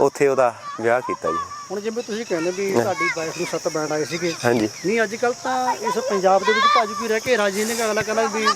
ਉੱਥੇ ਉਹਦਾ ਵਿਆਹ ਕੀਤਾ ਜੀ। ਹੁਣ ਜਿਵੇਂ ਤੁਸੀਂ ਕਹਿੰਦੇ ਵੀ ਤੁਹਾਡੀ ਵਾਈਫ ਨੂੰ ਸੱਤ ਬੈਂਡ ਆਏ ਸੀਗੇ। ਹਾਂਜੀ। ਨਹੀਂ ਅੱਜ ਕੱਲ ਤਾਂ ਇਸ ਪੰਜਾਬ ਦੇ ਵਿੱਚ ਭਾਜੀ ਕੋਈ ਰਹਿ ਕੇ ਰਾਜੀ ਨਹੀਂ। ਅਗਲਾ ਕਹਿੰਦਾ ਵੀ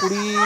ਕੁੜੀ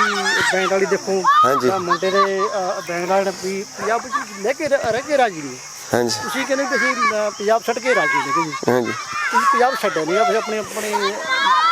ਬੈਂਡ ਵਾਲੀ ਦੇਖੋ। ਹਾਂਜੀ। ਮੁੰਡੇ ਦੇ ਬੈਂਡ ਵਾਲੇ ਵੀ ਪੰਜਾਬ ਵਿੱਚ ਲੈ ਕੇ ਰਹਿ ਕੇ ਰਾਜੀ ਨਹੀਂ। ਹਾਂਜੀ। ਤੁਸੀਂ ਕਹਿੰਦੇ ਅਹ, ਪੰਜਾਬ ਛੱਡ ਕੇ ਰਾਜੀ ਨਹੀਂ ਜੀ। ਹਾਂਜੀ। ਤੁਸੀਂ ਪੰਜਾਬ ਛੱਡਿਆ ਨਹੀਂ ਆ ਆਪਣੇ ਆਪਣੇ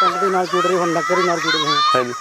ਪਿੰਡ ਦੇ ਨਾਲ ਜੁੜ ਰਹੇ ਹੋ ਨਗਰ ਨਾਲ ਜੁੜ ਰਹੇ ਹੋ। ਹਾਂਜੀ।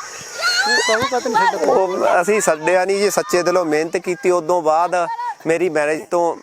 ਉਹ ਅਸੀਂ ਛੱਡਿਆ ਨਹੀਂ ਜੀ ਸੱਚੇ ਦਿਲੋਂ ਮਿਹਨਤ ਕੀਤੀ ਉਦੋਂ ਬਾਅਦ ਮੇਰੀ ਮੈਰਿਜ ਤੋਂ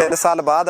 3 ਸਾਲ ਬਾਅਦ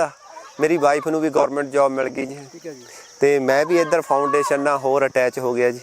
ਮੇਰੀ ਵਾਈਫ ਨੂੰ ਵੀ ਗਵਰਨਮੈਂਟ ਜੌਬ ਮਿਲ ਗਈ ਜੀ। ਠੀਕ ਹੈ ਜੀ। ਤੇ ਮੈਂ ਵੀ ਇੱਧਰ ਫਾਊਂਡੇਸ਼ਨ ਨਾਲ ਹੋਰ ਅਟੈਚ ਹੋ ਗਿਆ ਜੀ।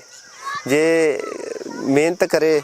ਜੇ ਮਿਹਨਤ ਕਰੇ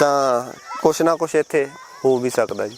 ਤਾਂ ਕੁਛ ਨਾ ਕੁਛ ਇੱਥੇ ਹੋ ਵੀ ਸਕਦਾ ਜੀ।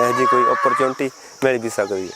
ਇਹ ਜੀ ਕੋਈ ਓਪਰਚੁਨਿਟੀ ਮਿਲ ਵੀ ਸਕਦੀ ਹੈ।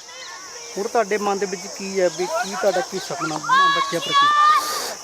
ਹੁਣ ਤੁਹਾਡੇ ਮਨ ਦੇ ਵਿੱਚ ਕੀ ਹੈ ਵੀ ਕੀ ਤੁਹਾਡਾ ਕੀ ਸੁਪਨਾ ਬੱਚਿਆਂ ਪ੍ਰਤੀ?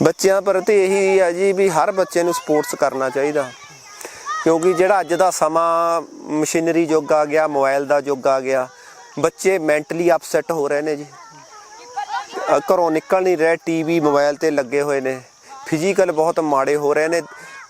ਬੱਚਿਆਂ ਪ੍ਰਤੀ ਇਹੀ ਹੈ ਜੀ ਵੀ ਹਰ ਬੱਚੇ ਨੂੰ ਸਪੋਰਟਸ ਕਰਨਾ ਚਾਹੀਦਾ। ਕਿਉਂਕਿ ਜਿਹੜਾ ਅੱਜ ਦਾ ਸਮਾਂ ਮਸ਼ੀਨਰੀ ਯੁੱਗ ਆ ਗਿਆ, ਮੋਬਾਈਲ ਦਾ ਯੁੱਗ ਆ ਗਿਆ, ਬੱਚੇ ਮੈਂਟਲੀ ਅਪਸੈਟ ਹੋ ਰਹੇ ਨੇ ਜੀ। ਘਰੋਂ ਨਿਕਲ ਨਹੀਂ ਰਹੇ ਟੀਵੀ ਮੋਬਾਈਲ ਤੇ ਲੱਗੇ ਹੋਏ ਨੇ। ਫਿਜ਼ੀਕਲ ਬਹੁਤ ਮਾੜੇ ਹੋ ਰਹੇ ਨੇ।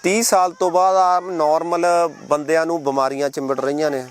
30 ਸਾਲ ਤੋਂ ਬਾਅਦ ਆ ਨਾਰਮਲ ਬੰਦਿਆਂ ਨੂੰ ਬਿਮਾਰੀਆਂ ਚਿੰਬੜ ਰਹੀਆਂ ਨੇ।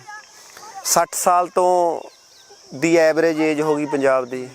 60 ਸਾਲ ਤੋਂ ਦੀ ਐਵਰੇਜ ਏਜ ਹੋ ਗਈ ਪੰਜਾਬ ਦੀ।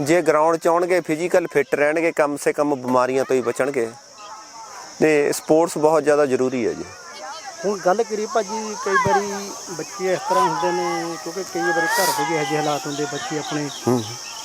ਜੇ ਗਰਾਊਂਡ ਚ ਆਉਣਗੇ ਫਿਜ਼ੀਕਲ ਫਿੱਟ ਰਹਿਣਗੇ, ਕਮ ਸੇ ਕਮ ਬਿਮਾਰੀਆਂ ਤੋਂ ਹੀ ਬਚਣਗੇ। ਤੇ ਸਪੋਰਟਸ ਬਹੁਤ ਜ਼ਿਆਦਾ ਜ਼ਰੂਰੀ ਹੈ ਜੀ। ਹੁਣ ਗੱਲ ਕਰੀ ਭਾਜੀ ਕਈ ਵਾਰੀ ਬੱਚੇ ਇਸ ਤਰ੍ਹਾਂ ਹੁੰਦੇ ਨੇ ਕਿਉਂਕਿ ਕਈ ਵਾਰੀ ਘਰ ਦੇ ਵੀ ਇਹੋ ਜਿਹੇ ਹਾਲਾਤ ਹੁੰਦੇ ਬੱਚੇ ਆਪਣੇ।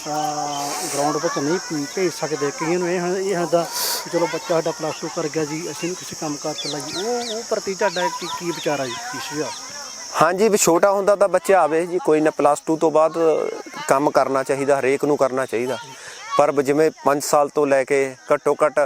ਗਰਾਊਂਡ ਵਿੱਚ ਨਹੀਂ ਭੇਜ ਸਕਦੇ। ਕਈਆਂ ਨੂੰ ਇਹ ਇਹ ਹੁੰਦਾ ਚਲੋ ਬੱਚਾ ਸਾਡਾ ਪਲੱਸ 2 ਕਰ ਗਿਆ ਜੀ ਅਸੀਂ ਨੂੰ ਕਿਸੇ ਕੰਮ ਕਾਰ ਚ ਲਾਈਏ ਉਹ ਉਹ ਪ੍ਰਤੀ ਤੁਹਾਡਾ ਕੀ ਕੀ ਵਿਚਾਰ ਆ ਜੀ ਕੀ ਸੁਝਾਅ? ਹਾਂਜੀ ਵੀ ਛੋਟਾ ਹੁੰਦਾ ਤਾਂ ਬੱਚਾ ਆਵੇ ਜੀ ਕੋਈ ਨਾ ਪਲੱਸ 2 ਤੋਂ ਬਾਅਦ ਕੰਮ ਕਰਨਾ ਚਾਹੀਦਾ ਹਰੇਕ ਨੂੰ ਕਰਨਾ ਚਾਹੀਦਾ। ਪਰ ਜਿਵੇਂ 5 ਸਾਲ ਤੋਂ ਲੈ ਕੇ ਘੱਟੋ ਘੱਟ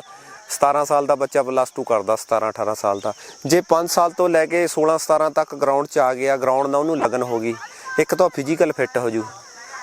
17 ਸਾਲ ਦਾ ਬੱਚਾ ਪਲੱਸ 2 ਕਰਦਾ 17 18 ਸਾਲ ਦਾ। ਜੇ 5 ਸਾਲ ਤੋਂ ਲੈ ਕੇ 16 17 ਤੱਕ ਗਰਾਊਂਡ 'ਚ ਆ ਗਿਆ ਗਰਾਊਂਡ ਨਾਲ ਉਹਨੂੰ ਲਗਨ ਹੋ ਗਈ ਇੱਕ ਤਾਂ ਫਿਜ਼ੀਕਲ ਫਿੱਟ ਹੋ ਜੂ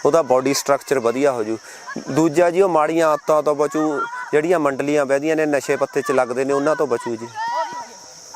ਉਹਦਾ ਬਾਡੀ ਸਟਰਕਚਰ ਵਧੀਆ ਹੋ ਜੂ। ਦੂਜਾ ਜੀ ਉਹ ਮਾੜੀਆਂ ਆਦਤਾਂ ਤੋਂ ਬਚੂ ਜਿਹੜੀਆਂ ਮੰਡਲੀਆਂ ਵਹਿਦੀਆਂ ਨੇ ਨਸ਼ੇ ਪੱਤੇ 'ਚ ਲੱਗਦੇ ਨੇ ਉਹਨਾਂ ਤੋਂ ਬਚੂ ਜੀ।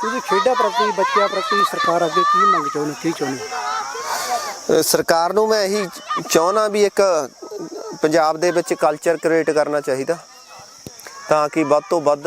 ਤੁਸੀਂ ਖੇਡਾਂ ਪ੍ਰਤੀ ਬੱਚਿਆਂ ਪ੍ਰਤੀ ਸਰਕਾਰ ਅੱਗੇ ਕੀ ਮੰਗ ਚਾਹੁੰਦੇ ਕੀ ਚਾਹੁੰਦੇ? ਸਰਕਾਰ ਨੂੰ ਮੈਂ ਇਹੀ ਚਾਹਣਾ ਵੀ ਇੱਕ ਪੰਜਾਬ ਦੇ ਵਿੱਚ ਕਲਚਰ ਕ੍ਰੀਏਟ ਕਰਨਾ ਚਾਹੀਦਾ। ਤਾਂ ਕਿ ਵੱਧ ਤੋਂ ਵੱਧ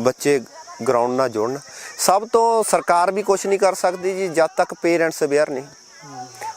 ਬੱਚੇ ਗਰਾਊਂਡ ਨਾਲ ਜੁੜਨ। ਸਭ ਤੋਂ ਸਰਕਾਰ ਵੀ ਕੁਝ ਨਹੀਂ ਕਰ ਸਕਦੀ ਜੀ ਜਦ ਤੱਕ ਪੇਰੈਂਟਸ ਅਵੇਅਰ ਨਹੀਂ।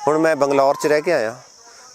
ਹੁਣ ਮੈਂ ਬੰਗਲੌਰ 'ਚ ਰਹਿ ਕੇ ਆਇਆ।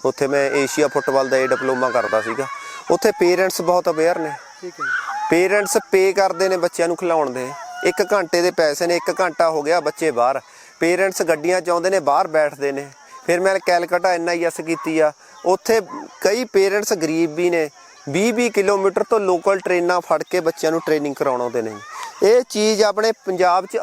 ਉੱਥੇ ਮੈਂ ਏਸ਼ੀਆ ਫੁੱਟਬਾਲ ਦਾ ਏ ਡਿਪਲੋਮਾ ਕਰਦਾ ਸੀਗਾ। ਉੱਥੇ ਪੇਰੈਂਟਸ ਬਹੁਤ ਅਵੇਅਰ ਨੇ। ਠੀਕ ਹੈ ਜੀ। ਪੇਰੈਂਟਸ ਪੇ ਕਰਦੇ ਨੇ ਬੱਚਿਆਂ ਨੂੰ ਖਿਲਾਉਣ ਦੇ। 1 ਘੰਟੇ ਦੇ ਪੈਸੇ ਨੇ 1 ਘੰਟਾ ਹੋ ਗਿਆ ਬੱਚੇ ਬਾਹਰ। ਪੇਰੈਂਟਸ ਗੱਡੀਆਂ ਚ ਆਉਂਦੇ ਨੇ ਬਾਹਰ ਬੈਠਦੇ ਨੇ। ਫਿਰ ਮੈਂ ਕੈਲਕਟਾ ਐਨਆਈਐਸ ਕੀਤੀ ਆ। ਉੱਥੇ ਕਈ ਪੇਰੈਂਟਸ ਗਰੀਬ ਵੀ ਨੇ। 20-20 ਕਿਲੋਮੀਟਰ ਤੋਂ ਲੋਕਲ ਟ੍ਰੇਨਾਂ ਫੜ ਕੇ ਬੱਚਿਆਂ ਨੂੰ ਟ੍ਰੇਨਿੰਗ ਕਰਾਉਣ ਆਉਂਦੇ ਨੇ ਇਹ ਚੀਜ਼ ਆਪਣੇ ਪੰਜਾਬ 'ਚ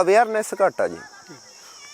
ਅਵੇਅਰਨੈਸ ਘੱਟ ਆ ਜੀ।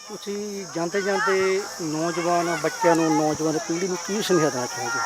ਤੁਸੀਂ ਜਾਂਦੇ ਜਾਂਦੇ ਨੌਜਵਾਨ ਬੱਚਿਆਂ ਨੂੰ ਨੌਜਵਾਨ ਪੀੜ੍ਹੀ ਨੂੰ ਕੀ ਸੁਨੇਹਾ ਦੇਣਾ ਚਾਹੋਗੇ?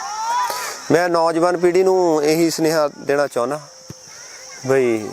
ਮੈਂ ਨੌਜਵਾਨ ਪੀੜ੍ਹੀ ਨੂੰ ਇਹੀ ਸੁਨੇਹਾ ਦੇਣਾ ਚਾਹੁੰਦਾ ਬਈ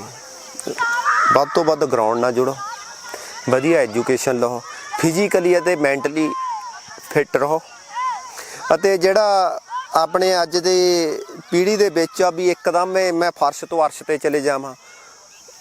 ਵੱਧ ਤੋਂ ਵੱਧ ਗਰਾਊਂਡ ਨਾਲ ਜੁੜੋ ਵਧੀਆ ਐਜੂਕੇਸ਼ਨ ਲਓ ਫਿਜ਼ੀਕਲੀ ਅਤੇ ਮੈਂਟਲੀ ਫਿੱਟ ਰਹੋ ਅਤੇ ਜਿਹੜਾ ਆਪਣੇ ਅੱਜ ਦੇ ਪੀੜ੍ਹੀ ਦੇ ਵਿੱਚ ਆ ਵੀ ਇੱਕਦਮ ਮੈਂ ਫਰਸ਼ ਤੋਂ ਅਰਸ਼ ਤੇ ਚਲੇ ਜਾਵਾਂ।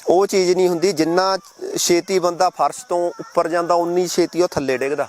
ਉਹ ਚੀਜ਼ ਨਹੀਂ ਹੁੰਦੀ, ਜਿੰਨਾ ਛੇਤੀ ਬੰਦਾ ਫਰਸ਼ ਤੋਂ ਉੱਪਰ ਜਾਂਦਾ, ਉਨੀ ਛੇਤੀ ਉਹ ਥੱਲੇ ਡਿੱਗਦਾ।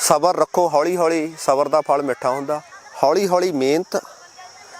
ਸਬਰ ਰੱਖੋ ਹੌਲੀ ਹੌਲੀ ਸਬਰ ਦਾ ਫਲ ਮਿੱਠਾ ਹੁੰਦਾ। ਹੌਲੀ ਹੌਲੀ ਮਿਹਨਤ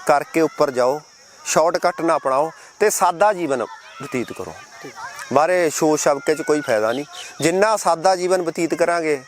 ਕਰਕੇ ਉੱਪਰ ਜਾਓ, ਸ਼ਾਰਟਕਟ ਨਾ ਅਪਣਾਓ ਤੇ ਸਾਦਾ ਜੀਵਨ ਬਤੀਤ ਕਰੋ। ਬਾਰੇ ਸ਼ੋਰ ਸ਼ਬਕੇ 'ਚ ਕੋਈ ਫਾਇਦਾ ਨਹੀਂ। ਜਿੰਨਾ ਸਾਦਾ ਜੀਵਨ ਬਤੀਤ ਕਰਾਂਗੇ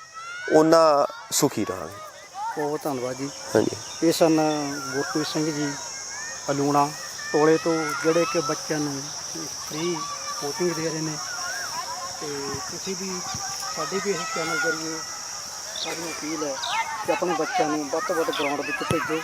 ਉਨਾ ਸੁਖੀ ਰਹਾਂਗੇ। ਬਹੁਤ ਧੰਨਵਾਦ ਜੀ। ਹਾਂਜੀ। ਇਹ ਸਨ ਗੁਰਪ੍ਰੀਤ ਸਿੰਘ ਜੀ ਅਲੂਣਾ ਟੋਲੇ ਤੋਂ ਜਿਹੜੇ ਕਿ ਬੱਚਿਆਂ ਨੂੰ ਫ੍ਰੀ ਕੋਚਿੰਗ ਦੇ ਰਹੇ ਨੇ। ਤੇ ਤੁਸੀਂ ਵੀ ਸਾਡੇ ਵੀ ਇਸ ਚੈਨਲ ਜ਼ਰੀਏ ਸਾਡੀ ਅਪੀਲ ਹੈ ਕਿ ਆਪਣੇ ਬੱਚਿਆਂ ਨੂੰ ਵੱਧ ਤੋਂ ਵੱਧ ਗਰਾਊਂਡ ਵਿੱਚ ਭੇਜੋ।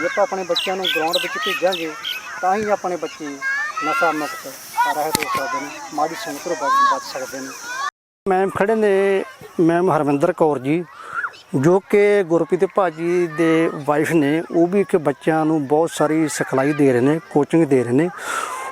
ਜੇ ਆਪਾਂ ਆਪਣੇ ਬੱਚਿਆਂ ਨੂੰ ਗਰਾਊਂਡ ਵਿੱਚ ਭੇਜਾਂਗੇ ਤਾਂ ਹੀ ਆਪਣੇ ਬੱਚੇ ਨਸ਼ਾ ਮੁਕਤ ਰਹਿਤ ਹੋ ਸਕਦੇ ਨੇ ਮਾੜੀ ਸੰਗਤ ਤੋਂ ਬਚ ਬਚ ਸਕਦੇ ਨੇ। ਮੈਮ ਖੜੇ ਨੇ ਮੈਮ ਹਰਵਿੰਦਰ ਕੌਰ ਜੀ। ਜੋ ਕਿ ਗੁਰਪ੍ਰੀਤ ਭਾਜੀ ਦੇ ਵਾਈਫ ਨੇ ਉਹ ਵੀ ਇੱਕ ਬੱਚਿਆਂ ਨੂੰ ਬਹੁਤ ਸਾਰੀ ਸਿਖਲਾਈ ਦੇ ਰਹੇ ਨੇ ਕੋਚਿੰਗ ਦੇ ਰਹੇ ਨੇ।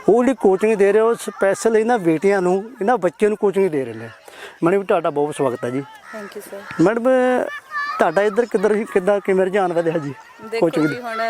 ਉਹ ਜਿਹੜੀ ਕੋਚਿੰਗ ਦੇ ਰਹੇ ਉਹ ਸਪੈਸ਼ਲ ਇਹਨਾਂ ਬੇਟੀਆਂ ਨੂੰ ਇਹਨਾਂ ਬੱਚਿਆਂ ਨੂੰ ਕੋਚਿੰਗ ਦੇ ਰਹੇ ਨੇ। ਮੈਡਮ ਤੁਹਾਡਾ ਬਹੁਤ ਸਵਾਗਤ ਹੈ ਜੀ। ਥੈਂਕ ਯੂ ਸਰ ਮੈਡਮ ਤੁਹਾਡਾ ਇੱਧਰ ਕਿੱਧਰ ਕਿੱਦਾਂ ਕਿਵੇਂ ਰੁਝਾਨ ਵਧਿਆ ਜੀ? ਦੇਖੋ ਜੀ ਹੁਣ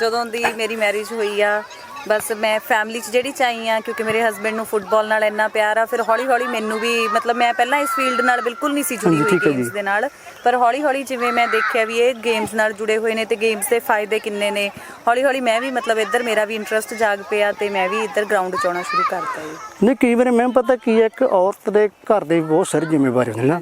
ਜਦੋਂ ਦੀ ਮੇਰੀ ਮੈਰਿਜ ਹੋਈ ਆ ਬਸ ਮੈਂ ਫੈਮਿਲੀ 'ਚ ਜਿਹੜੀ ਚਾਹੀ ਆ ਕਿਉਂਕਿ ਮੇਰੇ ਹਸਬੰਡ ਨੂੰ ਫੁੱਟਬਾਲ ਨਾਲ ਇੰਨਾ ਪਿਆਰ ਆ ਫਿਰ ਹੌਲੀ ਹੌਲੀ ਮੈਨੂੰ ਵੀ ਮਤਲਬ ਮੈਂ ਪਹਿਲਾਂ ਇਸ ਫੀਲਡ ਨਾਲ ਬਿਲਕੁਲ ਨਹੀਂ ਸੀ ਜੁੜੀ ਹੋਈ। ਗੇਮਸ ਦੇ ਨਾਲ ਪਰ ਹੌਲੀ ਹੌਲੀ ਜਿਵੇਂ ਮੈਂ ਦੇਖਿਆ ਵੀ ਇਹ ਗੇਮਸ ਨਾਲ ਜੁੜੇ ਹੋਏ ਨੇ ਤੇ ਗੇਮਸ ਦੇ ਫਾਇਦੇ ਕਿੰਨੇ ਨੇ ਹੌਲੀ ਹੌਲੀ ਮੈਂ ਵੀ ਮਤਲਬ ਇੱਧਰ ਮੇਰਾ ਵੀ ਇੰਟਰਸਟ ਜਾਗ ਪਿਆ ਤੇ ਮੈਂ ਵੀ ਇੱਧਰ ਗਰਾਊਂਡ 'ਚ ਆਉਣਾ ਸ਼ੁਰੂ ਕਰਤਾ ਜੀ। ਨਹੀਂ ਕਈ ਵਾਰ ਮੈਮ ਪਤਾ ਕੀ ਹੈ ਇੱਕ ਔਰਤ ਦੇ ਘਰ ਦੇ ਬਹੁਤ ਸਾਰੀ ਜ਼ਿੰਮੇਵਾਰੀ ਹੁੰਦੀ ਨਾ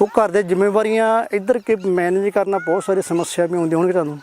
ਉਹ ਘਰ ਦੇ ਜ਼ਿੰਮੇਵਾਰੀਆਂ ਇੱਧਰ ਕਿ ਮੈਨੇਜ ਕਰਨਾ ਬਹੁਤ ਸਾਰੀ ਸਮੱਸਿਆ ਵੀ ਆਉਂਦੀਆਂ ਹੋਣਗੀਆਂ ਤੁਹਾਨੂੰ।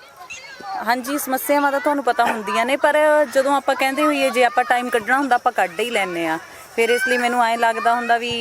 ਹਾਂਜੀ ਸਮੱਸਿਆਵਾਂ ਤਾਂ ਤੁਹਾਨੂੰ ਪਤਾ ਹੁੰਦੀਆਂ ਨੇ ਪਰ ਜਦੋਂ ਆਪਾਂ ਕਹਿੰਦੇ ਹੋਈਏ ਜੇ ਆਪਾਂ ਟਾਈਮ ਕੱਢਣਾ ਹੁੰਦਾ ਆਪਾਂ ਕੱਢ ਹੀ ਲੈਂਦੇ ਆ ਫਿਰ ਇਸ ਲਈ ਮੈਨੂੰ ਐਂ ਲੱਗਦਾ ਹੁੰਦਾ ਵੀ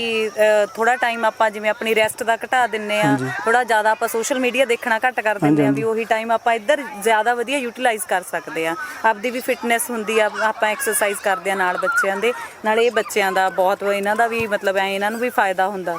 ਥੋੜਾ ਟਾਈਮ ਆਪਾਂ ਜਿਵੇਂ ਆਪਣੀ ਰੈਸਟ ਦਾ ਘਟਾ ਦਿੰਨੇ ਆ ਥੋੜਾ ਜ਼ਿਆਦਾ ਆਪਾਂ ਸੋਸ਼ਲ ਮੀਡੀਆ ਦੇਖਣਾ ਘੱਟ ਕਰ ਦਿੰਦੇ ਆ ਵੀ ਉਹੀ ਟਾਈਮ ਆਪਾਂ ਇੱਧਰ ਜ਼ਿਆਦਾ ਵਧੀਆ ਯੂਟਿਲਾਈਜ਼ ਕਰ ਸਕਦੇ ਆ ਆਪਦੀ ਵੀ ਫਿਟਨੈਸ ਹੁੰਦੀ ਆ ਆਪਾਂ ਐਕਸਰਸਾਈਜ਼ ਕਰਦੇ ਆ ਨਾਲ ਬੱਚਿਆਂ ਦੇ। ਨਾਲ ਇਹ ਬੱਚਿਆਂ ਦਾ ਬਹੁਤ ਇਹਨਾਂ ਦਾ ਵੀ ਮਤਲਬ ਐ ਇਹਨਾਂ ਨੂੰ ਵੀ ਫਾਇਦਾ ਹੁੰਦਾ।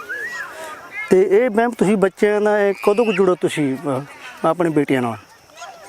ਤੇ ਇਹ ਮੈਮ ਤੁਸੀਂ ਬੱਚਿਆਂ ਨਾਲ ਕਦੋਂ ਕੁ ਜੁੜੋ ਤੁਸੀਂ ਆਪਣੀ ਬੇਟੀਆਂ ਨਾਲ?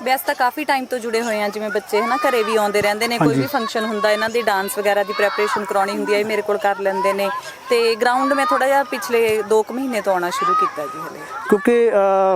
ਵੈਸੇ ਤਾਂ ਕਾਫੀ ਟਾਈਮ ਤੋਂ ਜੁੜੇ ਹੋਏ ਆ ਜਿਵੇਂ ਬੱਚੇ ਹਨਾ ਘਰੇ ਵੀ ਆਉਂਦੇ ਰਹਿੰਦੇ ਨੇ ਕੋਈ ਵੀ ਫੰਕਸ਼ਨ ਹੁੰਦਾ ਇਹਨਾਂ ਦੀ ਡਾਂਸ ਵਗੈਰਾ ਦੀ ਪ੍ਰੈਪਰੇਸ਼ਨ ਕਰਾਉਣੀ ਹੁੰਦੀ ਹੈ ਇਹ ਮੇਰੇ ਕੋਲ ਕਰ ਲੈਂਦੇ ਨੇ। ਤੇ ਗਰਾਊਂਡ ਮੈਂ ਥੋੜਾ ਜਿਹਾ ਪਿਛਲੇ 2 ਮਹੀਨੇ ਤੋਂ ਆਉਣਾ ਸ਼ੁਰੂ ਕੀਤਾ ਜੀ ਹਲੇ। ਕਿਉਂਕਿ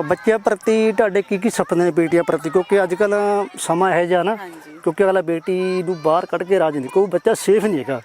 ਬੱਚਿਆਂ ਪ੍ਰਤੀ ਤੁਹਾਡੇ ਕੀ ਕੀ ਸੁਪਨੇ ਨੇ ਬੇਟੀਆਂ ਪ੍ਰਤੀ? ਕਿਉਂਕਿ ਅੱਜ ਕੱਲ ਸਮਾਂ ਇਹੋ ਜਿਹਾ ਨਾ ਹਾਂਜੀ। ਕਿਉਂਕਿ ਅਗਲਾ ਬੇਟੀ ਨੂੰ ਬਾਹਰ ਕੱਢ ਕੇ ਰਾਜ ਨਹੀਂ ਕੋਈ ਬੱਚਾ ਸੇਫ ਨਹੀਂ ਹੈਗਾ।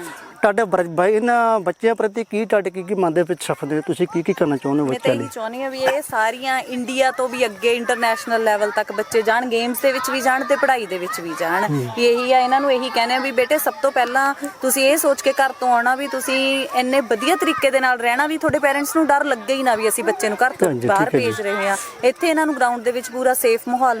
ਤੁਹਾਡੇ ਬਰ- ਬਾਈ ਇਹਨਾਂ ਬੱਚਿਆਂ ਪ੍ਰਤੀ ਕੀ ਤੁਹਾਡੇ ਕੀ ਕੀ ਮਨ ਦੇ ਵਿੱਚ ਸੁਪਨੇ ਨੇ ਤੁਸੀਂ ਕੀ ਕੀ ਕਰਨਾ ਚਾਹੁੰਦੇ ਹੋ ਮੈਂ ਤਾਂ ਬੱਚਿਆਂ ਇਹੀ ਲਈ? ਚਾਹੁੰਦੀ ਆ ਵੀ ਇਹ ਸਾਰੀਆਂ ਇੰਡੀਆ ਤੋਂ ਵੀ ਅੱਗੇ ਇੰਟਰਨੈਸ਼ਨਲ ਲੈਵਲ ਤੱਕ ਬੱਚੇ ਜਾਣ ਗੇਮਸ ਦੇ ਵਿੱਚ ਵੀ ਜਾਣ ਤੇ ਪੜ੍ਹਾਈ ਦੇ ਵਿੱਚ ਵੀ ਜਾਣ। ਵੀ ਇਹੀ ਆ ਇਹਨਾਂ ਨੂੰ ਇਹੀ ਕਹਿੰਦੇ ਆ ਵੀ ਬੇਟੇ ਸਭ ਤੋਂ ਪਹਿਲਾਂ ਤੁਸੀਂ ਇਹ ਸੋਚ ਕੇ ਘਰ ਤੋਂ ਆਉਣਾ ਵੀ ਤੁਸੀਂ ਇੰਨੇ ਵਧੀਆ ਤਰੀਕੇ ਦੇ ਨਾਲ ਰਹਿਣਾ ਵੀ ਤੁਹਾਡੇ ਪੇਰੈਂਟਸ ਨੂੰ ਡਰ ਲੱਗੇ ਹੀ ਨਾ ਵੀ ਅਸੀਂ ਬੱਚੇ ਨੂੰ ਘਰ ਤੋਂ ਹਾਂਜੀ, ਬਾਹਰ ਠੀਕ ਹੈ ਜੀ। ਭੇਜ ਰਹੇ ਆ ਇੱਥੇ ਇਹਨਾਂ ਨੂੰ ਗਰਾਊਂਡ ਦੇ ਵਿੱਚ ਪੂਰਾ ਸੇਫ ਮਾਹੌਲ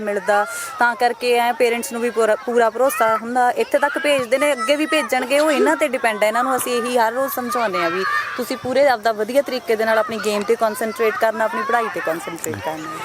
ਮਿਲਦਾ। ਤਾਂ ਕਰਕੇ ਐ ਪੇਰੈਂਟਸ ਨੂੰ ਵੀ ਪੂਰਾ ਪੂਰਾ ਭਰੋਸਾ ਹੁੰਦਾ। ਇੱਥੇ ਤੱਕ ਭੇਜਦੇ ਨੇ ਅੱਗੇ ਵੀ ਭੇਜਣਗੇ ਉਹ ਇਹਨਾਂ ਤੇ ਡਿਪੈਂਡ ਹੈ। ਇਹਨਾਂ ਨੂੰ ਅਸੀਂ ਇਹੀ ਹਰ ਰੋਜ਼ ਸਮਝਾਉਂਦੇ ਆ ਵੀ ਤੁਸੀਂ ਪੂਰੇ ਆਪਦਾ ਵਧੀਆ ਤਰੀਕੇ ਦੇ ਨਾਲ ਆਪਣੀ ਗੇਮ ਤੇ ਕਨਸੈਂਟਰੇਟ ਕਰਨਾ ਆਪਣੀ ਪੜ੍ਹਾਈ ਤੇ ਕਨਸੈਂਟਰੇਟ ਕਰਨਾ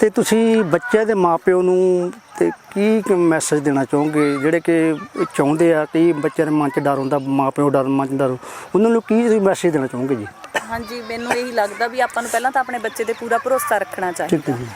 ਤੇ ਤੁਸੀਂ ਬੱਚਿਆਂ ਦੇ ਮਾਪਿਓ ਨੂੰ ਤੇ ਕੀ ਮੈਸੇਜ ਦੇਣਾ ਚਾਹੋਗੇ? ਜਿਹੜੇ ਕਿ ਚਾਹੁੰਦੇ ਆ ਕਿ ਬੱਚਿਆਂ ਦੇ ਮਨ 'ਚ ਡਰ ਹੁੰਦਾ ਮਾਪਿਓ ਡਰ ਮਨ 'ਚ ਡਰ ਉਹਨਾਂ ਨੂੰ ਕੀ ਤੁਸੀਂ ਮੈਸੇਜ ਦੇਣਾ ਚਾਹੋਗੇ ਜੀ? ਹਾਂਜੀ ਮੈਨੂੰ ਇਹੀ ਲੱਗਦਾ ਵੀ ਆਪਾਂ ਨੂੰ ਪਹਿਲਾਂ ਤਾਂ ਆਪਣੇ ਬੱਚੇ ਤੇ ਪੂਰਾ ਭਰੋਸਾ ਰੱਖਣਾ ਚਾਹੀਦਾ। ਜੀ।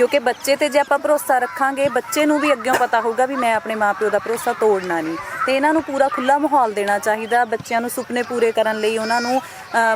ਕਿਉਂਕਿ ਬੱਚੇ ਤੇ ਜੇ ਆਪਾਂ ਭਰੋਸਾ ਰੱਖਾਂਗੇ ਬੱਚੇ ਨੂੰ ਵੀ ਅੱਗਿਓਂ ਪਤਾ ਹੋਊਗਾ ਵੀ ਮੈਂ ਆਪਣੇ ਮਾਪਿਓ ਦਾ ਭਰੋਸਾ ਤੋੜਨਾ ਨਹੀਂ। ਤੇ ਇਹਨਾਂ ਨੂੰ ਪੂਰਾ ਖੁੱਲਾ ਮਾਹੌਲ ਦੇਣਾ ਚਾਹੀਦਾ ਬੱਚਿਆਂ ਨੂੰ ਸੁਪਨੇ ਪੂਰੇ ਕਰਨ ਲਈ ਉਹਨਾਂ ਨੂੰ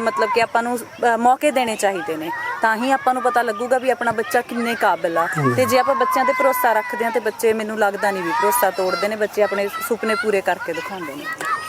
ਮਤਲਬ ਕਿ ਆਪਾਂ ਨੂੰ ਮੌਕੇ ਦੇਣੇ ਚਾਹੀਦੇ ਨੇ। ਤਾਂ ਹੀ ਆਪਾਂ ਨੂੰ ਪਤਾ ਲੱਗੂਗਾ ਵੀ ਆਪਣਾ ਬੱਚਾ ਕਿੰਨੇ ਕਾਬਿਲ ਆ। ਤੇ ਜੇ ਆਪਾਂ ਬੱਚਿਆਂ ਤੇ ਭਰੋਸਾ ਰੱਖਦੇ ਹਾਂ ਤੇ ਬੱਚੇ ਮੈਨੂੰ ਲੱਗਦਾ ਨਹੀਂ ਵੀ ਭਰੋਸਾ ਤੋੜਦੇ ਨੇ ਬੱਚੇ ਆਪਣੇ ਸੁਪਨੇ ਪੂਰੇ ਕਰਕੇ ਦਿਖਾਉਂਦੇ ਨੇ।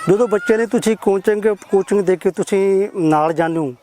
ਜਦੋਂ ਬੱਚਿਆਂ ਨੇ ਤੁਸੀਂ ਕੋਚਿੰਗ ਕੋਚਿੰਗ ਦੇ ਕੇ ਤੁਸੀਂ ਨਾਲ ਹੋ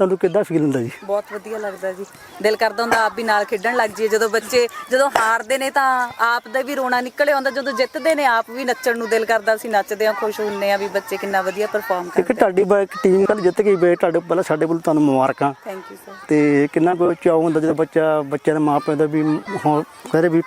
ਤੁਹਾਨੂੰ ਕਿੱਦਾਂ ਫੀਲ ਹੁੰਦਾ ਜੀ? ਬਹੁਤ ਵਧੀਆ ਲੱਗਦਾ ਜੀ। ਦਿਲ ਕਰਦਾ ਹੁੰਦਾ ਆਪ ਵੀ ਨਾਲ ਖੇਡਣ ਲੱਗ ਜਾਈਏ। ਜਦੋਂ ਬੱਚੇ ਜਦੋਂ ਹਾਰਦੇ ਨੇ ਤਾਂ ਆਪ ਦਾ ਵੀ ਰੋਣਾ ਨਿਕਲੇ ਆਉਂਦਾ ਜਦੋਂ ਜਿੱਤਦੇ ਨੇ ਆਪ ਵੀ ਨੱਚਣ ਨੂੰ ਦਿਲ ਕਰਦਾ। ਅਸੀਂ ਨੱਚਦੇ ਹਾਂ ਖੁਸ਼ ਹੁੰਨੇ ਆ ਵੀ ਬੱਚੇ ਕਿੰਨਾ ਵਧੀਆ ਪਰਫਾਰਮ ਇੱਕ ਕਰਦੇ ਤੁਹਾਡੀ ਬ- ਇੱਕ ਟੀਮ ਕੱਲ ਜਿੱਤ ਗਈ ਬੇ ਤੁਹਾਡੇ ਪਹਿਲਾਂ ਸਾਡੇ ਵੱਲੋਂ ਤੁਹਾਨੂੰ ਮੁਬਾਰਕਾਂ। ਥੈਂਕ ਯੂ ਸਰ ਤੇ ਕਿੰਨਾ ਕੁ ਚਾਅ ਹੁੰਦਾ ਜਦੋਂ ਬੱਚਾ ਬੱਚਿਆਂ ਦੇ ਮਾਪਿਆਂ ਦਾ ਵੀ ਹੁਣ ਕਹਿੰਦੇ ਵੀ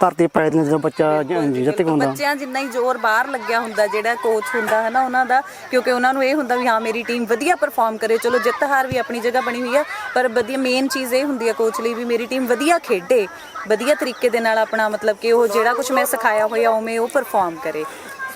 ਧਰਤੀ ਪੈ ਨੇ ਜਦੋਂ ਬੱਚਾ ਜਿੱਤ ਹੁੰਦਾ। ਬੱਚਿਆਂ ਜਿੰਨਾ ਹੀ ਜ਼ੋਰ ਬਾਹਰ ਲੱਗਿਆ ਹੁੰਦਾ ਜਿਹੜਾ ਕੋਚ ਹੁੰਦਾ ਹੈ ਨਾ ਉਹਨਾਂ ਦਾ ਕਿਉਂਕਿ ਉਹਨਾਂ ਨੂੰ ਇਹ ਹੁੰਦਾ ਵੀ ਹਾਂ ਮੇਰੀ ਟੀਮ ਵਧੀਆ ਪਰਫਾਰਮ ਕਰੇ ਚਲੋ ਜਿੱਤ ਹਾਰ ਵੀ ਆਪਣੀ ਜਗ੍ਹਾ ਬਣੀ ਹੋਈ ਆ ਪਰ ਵਧੀਆ ਮੇਨ ਚੀਜ਼ ਇਹ ਹੁੰਦੀ ਹੈ ਕੋਚ ਲਈ ਵੀ ਮੇਰੀ ਟੀਮ ਵਧੀਆ ਖੇਡੇ ਵਧੀਆ ਤਰੀਕੇ ਦੇ ਨਾਲ ਆਪਣਾ ਮਤਲਬ ਕਿ ਉਹ ਜਿਹੜਾ ਕੁਝ ਮੈਂ ਸਿਖਾਇਆ ਹੋਇਆ ਉਵੇਂ ਉਹ ਪਰਫਾਰਮ ਕਰੇ।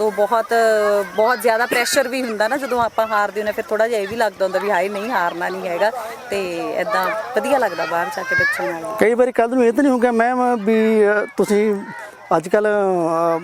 ਸੋ ਬਹੁਤ ਬਹੁਤ ਜ਼ਿਆਦਾ ਪ੍ਰੈਸ਼ਰ ਵੀ ਹੁੰਦਾ ਨਾ ਜਦੋਂ ਆਪਾਂ ਹਾਰਦੇ ਹੁੰਦੇ ਫਿਰ ਥੋੜਾ ਜਿਹਾ ਇਹ ਵੀ ਲੱਗਦਾ ਹੁੰਦਾ ਵੀ ਹਾਏ, ਨਹੀਂ ਹਾਰਨਾ ਨਹੀਂ ਹੈਗਾ ਤੇ ਐਦਾਂ ਵਧੀਆ ਲੱਗਦਾ ਬਾਹਰ ਜਾ ਕੇ ਬੱਚਿਆਂ ਨਾਲ ਕਈ ਵਾਰੀ ਕੱਲ ਨੂੰ ਇਹ ਤਾਂ ਨਹੀਂ ਹੋ ਗਿਆ ਮੈਮ ਵੀ ਤੁਸੀਂ ਅੱਜ ਕੱਲ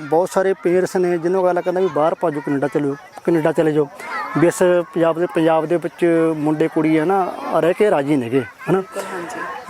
ਬਹੁਤ ਸਾਰੇ ਪੇਰੈਂਟਸ ਨੇ ਜਿਹਨਾਂ ਗੱਲ ਕਹਿੰਦਾ ਵੀ ਬਾਹਰ ਭਾਜੋ ਕੈਨੇਡਾ ਚਲੋ ਕੈਨੇਡਾ ਚਲੇ ਜਾਓ। ਵੀ ਇਸ ਪੰਜਾਬ ਦੇ ਪੰਜਾਬ ਦੇ ਵਿੱਚ ਮੁੰਡੇ ਕੁੜੀ ਹੈ ਨਾ ਰਹਿ ਕੇ ਰਾਜੀ ਨੇਗੇ ਹਨਾ?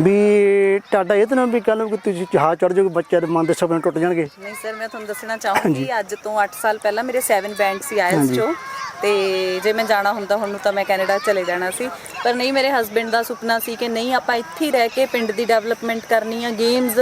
ਵੀ ਤੁਹਾਡਾ ਇਹ ਤਾਂ ਵੀ ਕੱਲ ਨੂੰ ਕਿ ਤੁਸੀਂ ਜਹਾਜ਼ ਚੜ ਜਾਓਗੇ ਬੱਚਿਆਂ ਦੇ ਮਨ ਦੇ ਸੁਪਨੇ ਟੁੱਟ ਜਾਣਗੇ। ਨਹੀਂ ਸਰ ਮੈਂ ਤੁਹਾਨੂੰ ਦੱਸਣਾ ਚਾਹੂੰਗੀ ਅੱਜ ਤੋਂ 8 ਸਾਲ ਪਹਿਲਾਂ ਮੇਰੇ 7 ਬੈਂਡ ਸੀ ਆਇਲਸ। ਚੋਂ ਤੇ ਜੇ ਮੈਂ ਜਾਣਾ ਹੁੰਦਾ ਹੁਣ ਨੂੰ ਤਾਂ ਮੈਂ ਕੈਨੇਡਾ ਚਲੇ ਜਾਣਾ ਸੀ। ਪਰ ਨਹੀਂ, ਮੇਰੇ ਹਸਬੰਡ ਦਾ ਸੁਪਨਾ ਸੀ ਕਿ ਨਹੀਂ, ਆਪਾਂ ਇੱਥੇ ਹੀ ਰਹਿ ਕੇ ਪਿੰਡ ਦੀ ਡਿਵੈਲਪਮੈਂਟ ਕਰਨੀ ਆ ਗੇਮਸ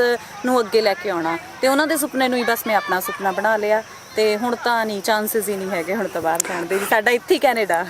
ਨੂੰ ਅੱਗੇ ਲੈ ਕੇ ਆਉਣਾ। ਤੇ ਉਹਨਾਂ ਦੇ ਸੁਪਨੇ ਨੂੰ ਹੀ ਬਸ ਮੈਂ ਆਪਣਾ ਸੁਪਨਾ ਬਣਾ ਲਿਆ। ਤੇ ਹੁਣ ਤਾਂ ਨਹੀਂ ਚਾਂਸਸ ਹੀ ਨਹੀਂ ਹੈਗੇ ਹੁਣ ਤਾਂ ਬਾਹਰ ਜਾਣ ਦੇ। ਜੀ ਸਾਡਾ ਇੱਥੇ ਹੀ ਕੈਨੇਡਾ।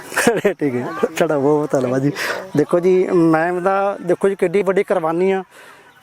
ਠੀਕ ਹੈ। ਤੁਹਾਡਾ ਬਹੁਤ ਬਹੁਤ ਧੰਨਵਾਦ ਜੀ। ਦੇਖੋ ਜੀ ਮੈਮ ਦਾ ਦੇਖੋ ਜੀ, ਕਿੱਡੀ ਵੱਡੀ ਕੁਰਬਾਨੀ ਆ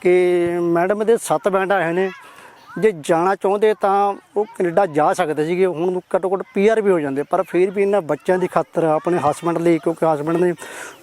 ਕਿ ਮੈਡਮ ਦੇ ਸੱਤ ਬੈਂਡ ਆਏ ਨੇ। ਜੇ ਜਾਣਾ ਚਾਹੁੰਦੇ ਤਾਂ ਉਹ ਕੈਨੇਡਾ ਜਾ ਸਕਦੇ ਸੀਗੇ। ਹੁਣ ਘੱਟੋ ਘੱਟ ਪੀਆਰ ਵੀ ਹੋ ਜਾਂਦੇ, ਪਰ ਫਿਰ ਵੀ ਇਹਨਾਂ ਬੱਚਿਆਂ ਦੀ ਖਾਤਰ ਆਪਣੇ ਹਸਬੰਡ ਲਈ, ਕਿਉਂਕਿ ਹਸਬੰਡ ਨੇ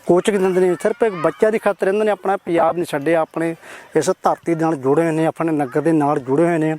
ਕੋਚਿੰਗ ਦਿੰਦੇ ਨੇ, ਸਿਰਫ ਇੱਕ ਬੱਚਿਆਂ ਦੀ ਖਾਤਰ ਇਹਨਾਂ ਨੇ ਆਪਣਾ ਪੰਜਾਬ ਨਹੀਂ ਛੱਡਿਆ, ਆਪਣੇ ਇਸ ਧਰਤੀ ਦੇ ਨਾਲ ਜੁੜੇ ਹੋਏ ਨੇ, ਆਪਣੇ ਨਗਰ ਦੇ ਨਾਲ ਜੁੜੇ ਹੋਏ ਨੇ।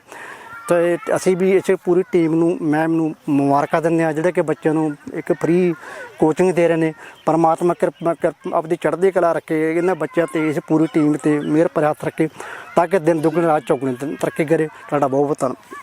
ਤੇ ਅਸੀਂ ਵੀ ਇਸ ਪੂਰੀ ਟੀਮ ਨੂੰ ਮੈਮ ਨੂੰ ਮੁਬਾਰਕਾਂ ਦਿੰਦੇ ਆ ਜਿਹੜੇ ਕਿ ਬੱਚਿਆਂ ਨੂੰ ਇੱਕ ਫ੍ਰੀ ਕੋਚਿੰਗ ਦੇ ਰਹੇ ਨੇ। ਪਰਮਾਤਮਾ ਕਿਰਪਾ ਕਿਰਪਾ- ਆਪਦੀ ਚੜ੍ਹਦੀ ਕਲਾ ਰੱਖੇ, ਇਹਨਾਂ ਬੱਚਿਆਂ ਤੇ, ਇਸ ਪੂਰੀ ਟੀਮ ਤੇ ਮਿਹਰ ਭਰਿਆ ਹੱਥ ਰੱਖੇ, ਤਾਂ ਕਿ ਦਿਨ ਦੁਗਣੇ ਰਾਤ ਚੌਗੁਣੇ ਤਰੱਕੀ ਕਰੇ। ਤੁਹਾਡਾ ਬਹੁਤ ਬਹੁਤ ਧੰਨਵਾਦ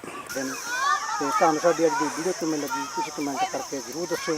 ਤੇ ਤੁਹਾਨੂੰ ਸਾਡੀ ਅੱਜ ਦੀ ਵੀਡੀਓ ਕਿਵੇਂ ਲੱਗੀ, ਤੁਸੀਂ ਕਮੈਂਟ ਕਰਕੇ ਜ਼ਰੂਰ ਦੱਸੋ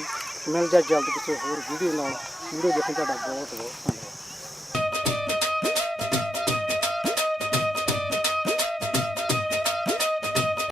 ਮਿਲ ਜਾ ਜਲਦ ਕਿਸੇ ਹੋਰ ਵੀਡੀਓ ਨਾਲ। ਵੀਡੀਓ ਦੇਖਣ ਤੁਹਾਡਾ ਬਹੁਤ ਬਹੁਤ ਧੰਨਵਾਦ।